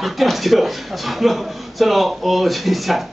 言ってますけどそのそのおじいちゃん。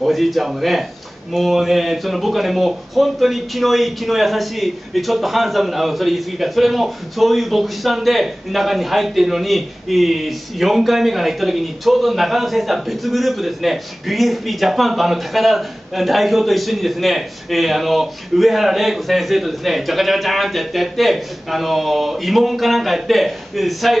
おじいちゃんもねもうねその僕はねもう本当に気のいい気の優しいちょっとハンサムなそれ言い過ぎかそれもそういう牧師さんで中に入っているのに4回目から行った時にちょうど中野先生は別グループですね BFP ジャパンとあの高田代表と一緒にですね、えーあの上原玲子先生とですねジャカジャカジャーンってやってやってあの慰問かなんかやって最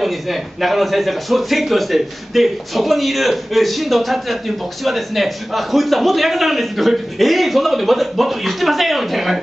後にですね中野先生が説教してでそこにいるえー新藤達也っていう牧師はですねあこいつは元ヤクザなんですって「えー、そんなこと僕言ってませんよ」みたいな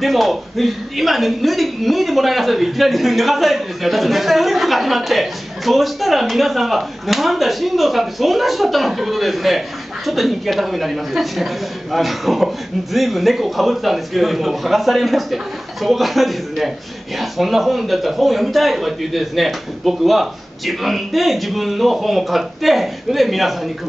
でも今脱いで脱いでもらいなさいっていきなり脱がされてですね私のストレップが始まって。そうしたら皆さんは「なんだ進藤さんってそんな人だったの?」ってことでですねちょっと人気が高くなりましてですね。あの随分猫をかぶってたんですけれども剥がされまして。そこからですね「いやそんな本だったら本読みたい」とかって言ってですね僕は自分で自分の本を買ってそれで皆さんに配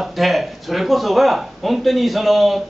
ってそれこそが本当にその、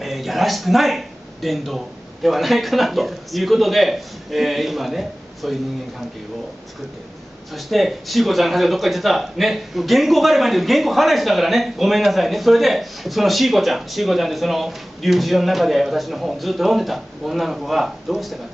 えー、やらしくない伝道ではないかなと いうことで、えー、今ねそういう人間関係を作ってる。そしてシーコちゃんがどっか行ってさね原稿があればいいんだけど原稿書かない人だからねごめんなさいね。それでそのシーコちゃんシーコちゃんでその留置所の中で私の本をずっと読んでた。女の子がどうしたか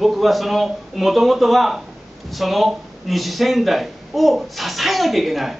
僕はそのもともとはその西仙台を支えなきゃいけない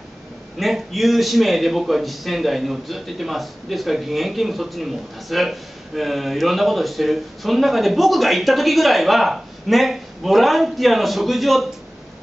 ね、いう使命で僕は西仙台にずっと行ってます。ですから義援金もそっちにも足す、えー、いろんなことをしてる。その中で僕が行った時ぐらいはねボランティアの食事を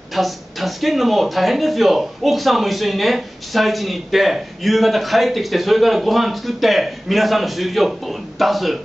助けるのも大変ですよ。奥さんも一緒にね被災地に行って夕方帰ってきてそれからご飯作って皆さんの食事を出す。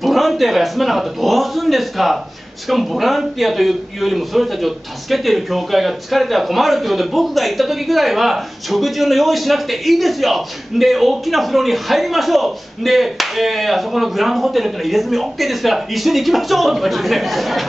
ボランティアが休まなかったらどうするんですか？しかもボランティアというよりもその人たちを助けている教会が疲れては困るということで僕が行った時ぐらいは食事の用意しなくていいんですよ。で大きな風呂に入りましょう。で、えー、あそこのグランドホテルってのは入れ墨 OK ですから一緒に行きましょうとか言って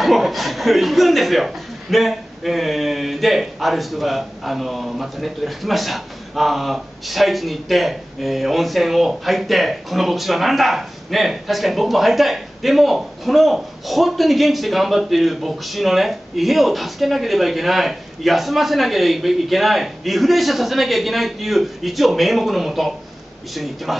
もう行くんですよ。ね。えー、である人があのまたネットで書きました。あ被災地に行って、えー、温泉を入ってこの牧師は何だ。ね確かに僕も入りたい。でもこの本当に現地で頑張っている牧師のね家を助けなければいけない。休ませなければいけない。リフレッシュさせなきゃいけないっていう一応名目のもと一緒に行ってま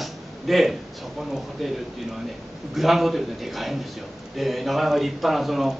す。でそこのホテルっていうのはねグランドホテルででかいんですよ。でなかなか立派なその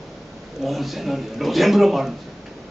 温泉なんで露天風呂もあるんです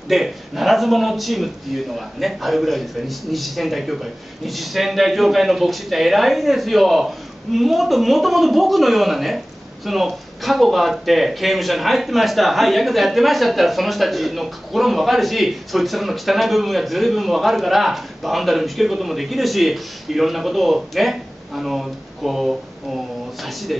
でならず者チームっていうのがねあるぐらいですか。ら西仙台教会。西仙台教会の牧師って偉いですよ。もっともともと僕のようなねその過去があって刑務所に入ってました。はいヤクザやってましたったらその人たちの心も分かるしそいつらの汚い部分やずるい部分も分かるからバウンダルにつけることもできるしいろんなことをねあのこう差しで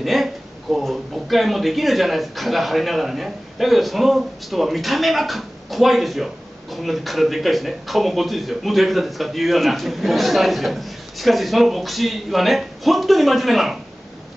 ねこう牧会もできるじゃないですか。体張りながらね。だけどその人は見た目はかっ怖いですよ。こんな体でっかいしね。顔もこっちですよ。元役者ですかっていうような牧師さんですよ。しかしその牧師はね本当に真面目なの。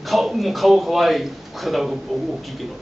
顔もう顔可愛い体は大きいけど。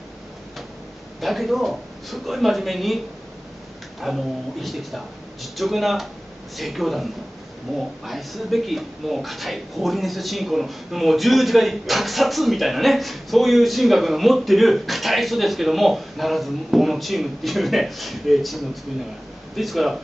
だけどすごい真面目にあの生きてきた実直な正教団のもう愛すべきもう固いホーリネス信仰のもう十字架に格殺みたいなねそういう神学の持ってる固い人ですけどもならず者チームっていうね、えチームを作りながら。ですから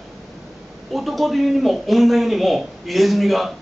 男湯にも女湯にも入れ墨が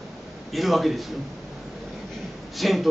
いるわけですよ。銭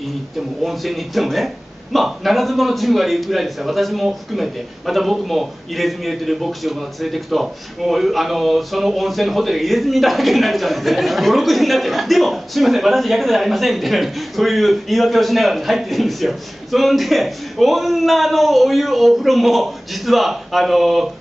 湯に行っても温泉に行ってもねまあ長妻のチームがいるぐらいですから私も含めてまた僕も入れ墨入れてる牧師を連れていくともうあのその温泉のホテルが入れ墨だらけになっちゃうんですね56人になってでもすいません私役でありませんみたいなそういう言い訳をしながら入ってるんですよ。そんで女のお湯お風呂も実はあの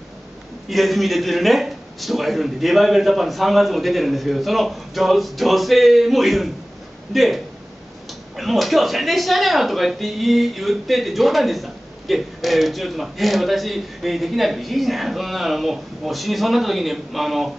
入れ墨入れてるね人がいるんでリバイバルジャパンの3月も出てるんですけどその女女性もいるんでもう今日宣伝しちゃいなよとか言って言ってて冗談でした。で、えー、うちの妻「えー、私、えー、できないけどいいじゃんそんなのもうもう死にそうになった時にあの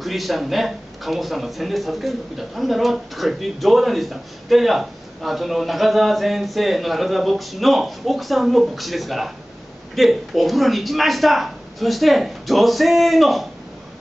クリスチャンのね看護師さんが宣伝授ける時だったんだろうとか言って冗談でした。でじゃあその中澤先生の中澤牧師の奥さんも牧師ですから。でお風呂に行きました。そして女性の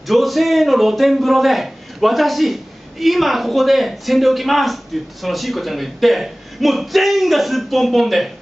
女性の露天風呂で私今ここで洗礼を受けますって言ってそのシーコちゃんが言ってもう全員がすっぽんぽんで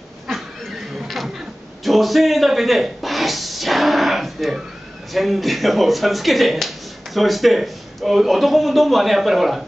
女性だけでバッシャーンって洗礼を授けてそして男もどんもはねやっぱりほら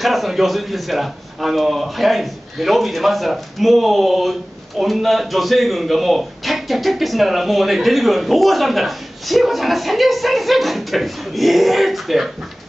カラスの行水ですからあの早いんですでロビーで待ってたらもう女女性軍がもうキャッキャッキャッキャしながらもうね出てくるどうしたんだシーコちゃんが洗礼したんですよって言ってええー、っつって。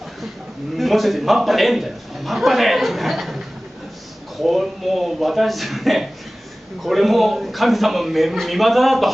もしかしてマッパでみたいな。マッパでこれもう私はねこれも神様の見業だと。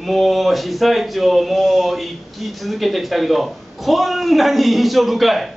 もう被災地をもう生き続けてきたけどこんなに印象深い。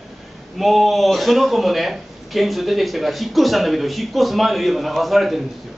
もうその子もね刑務所出てきてから引っ越したんだけど引っ越す前の家が流されてるんですよ。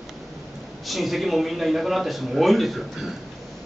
親戚もみんないなくなった人も多いんですよ。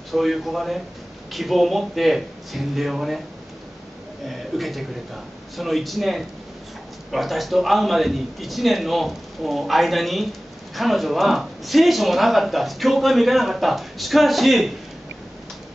そういう子がね希望を持って洗礼をね、えー受けてくれたその1年私と会うまでに1年の間に彼女は聖書もなかった教会も行かなかった。しかし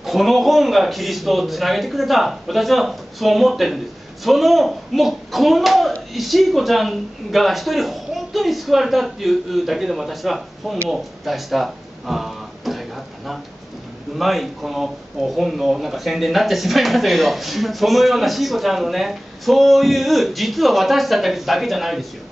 この本がキリストをつなげてくれた。私はそう思ってるんです。そのもうこのシーコちゃんが一人本当に救われたっていうだけでも私は本を出したあー会があったな。とうまいこの本のなんか宣伝になってしまいましたけど そのようなシーコちゃんのねそういう実は私たちだけじゃないですよ。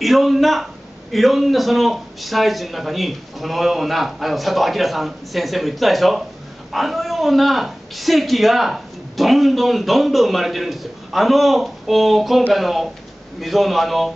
いろんないろんなその被災地の中にこのようなあの佐藤明さん先生も言ってたでしょ？あのような奇跡がどんどんどんどん生まれてるんですよ。あのお今回の未曾有のあの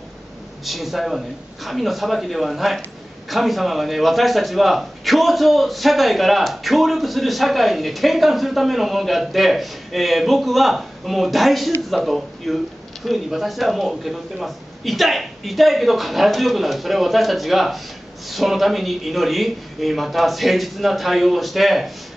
震災はね神の裁きではない神様がね私たちは競争社会から協力する社会にね転換するためのものであって、えー僕はもう大手術だというふうに私はもう受け取ってます。痛い痛いけど必ず良くなる。それを私たちがそのために祈りまた誠実な対応をしてい、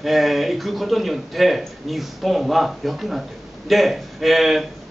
えーくことによって日本は良くなってる。で、えー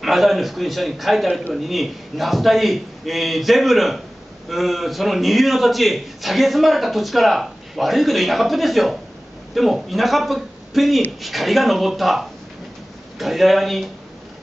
マタイの福音書に書いてある通りにナフタリ、えーゼブルンうんその二流の土地蔑まれた土地から悪いけど田舎っぺですよ。でも田舎っぺに光が昇った。ガリラヤに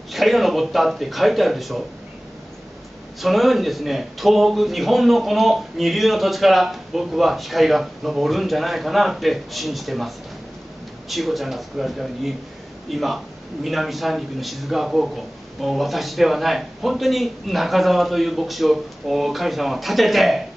光が昇ったって書いてあるでしょ。そのようにですね東北日本のこの二流の土地から僕は光が昇るんじゃないかなって信じてます。ちいこちゃんが救われたように今南三陸の静川高校私ではない。本当に中澤という牧師を神様は立てて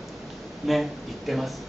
ね言ってます。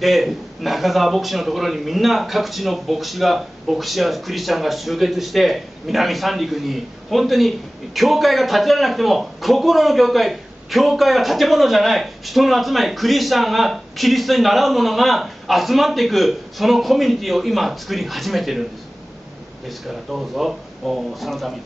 で中澤牧師のところにみんな各地の牧師が牧師やクリスチャンが集結して南三陸に本当に教会が建てられなくても心の教会教会は建物じゃない人の集まりクリスチャンがキリストに習う者が集まっていくそのコミュニティを今作り始めてるんです。ですからどうぞそのために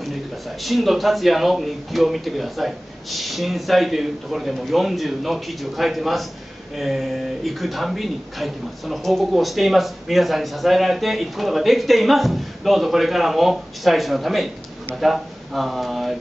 お祈りください。新藤達也の日記を見てください。震災というところでも40の記事を書いてます、えー行くたんびに書いてます。その報告をしています。皆さんに支えられていくことができています。どうぞこれからも被災地のためにまたあ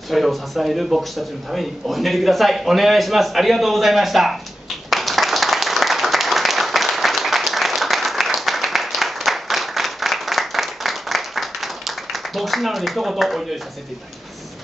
それを支える牧師たちのためにお祈りください。お願いします。ありがとうございました。牧師なので一言お祈りさせていただきます。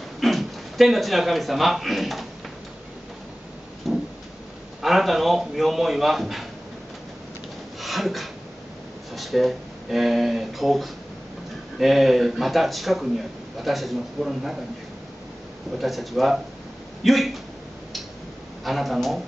天の地の神様あなたの身思いははるか。そして、えー遠く、えーまた近くにある。私たちの心の中にある。私たちは良い。あなたの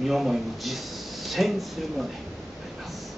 身思いを実践するものであります。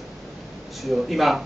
主よ今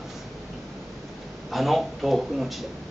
あの東北の地で。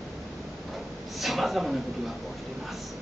さまざまなことが起きています。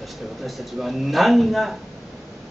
そして私たちは何が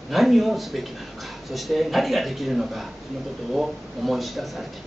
何をすべきなのかそして何ができるのかそのことを思い知らされて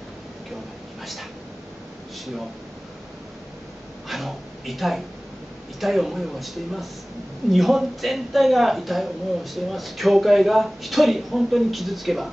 今日まで来ました。主よあの痛い痛い思いをしています。日本全体が痛い思いをしています。教会が一人本当に傷つけば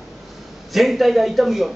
全体が痛むように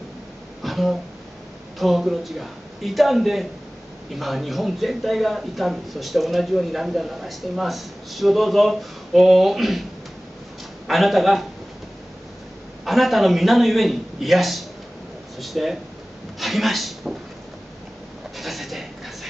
あの東北の地が傷んで今日本全体が痛みそして同じように涙を流しています。主をどうぞ。あなたがあなたの皆のゆえに癒しそして励まし立たせてください。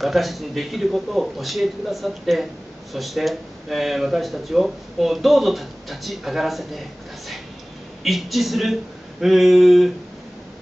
私たちにできることを教えてくださってそして、えー私たちをどうぞ立ち上がらせてください。一致する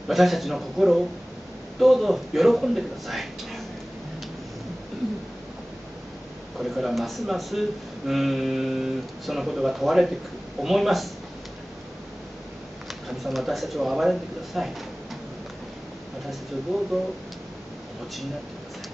私たちの心をどうぞ喜んでください。これからますますうーんそのことが問われていく思います。神様私たちを憐れんでください。私たちをどうぞお持ちになってください。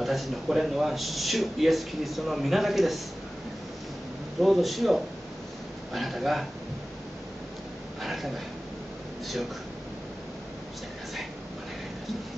私に誇れるのは主イエス・キリストの皆だけです。どうぞ主よあなたがあなたが強くしてくださいお願いいたします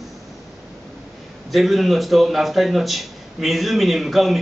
ゼブルンの地とナフタリの地湖に向かう道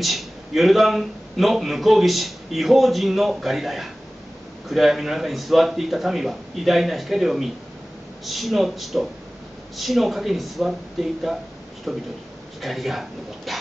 ヨルダンの向こう岸違法人のガリラヤ。暗闇の中に座っていた民は偉大な光を見死の地と死の陰に座っていた人々に光が昇った。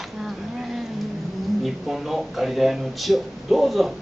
日本のガリラヤの地をどうぞ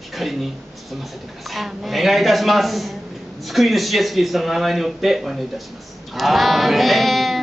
光に包ませてください。お願いいたします。救い主イエスキリストの名前によってお祈りいたします。アーメン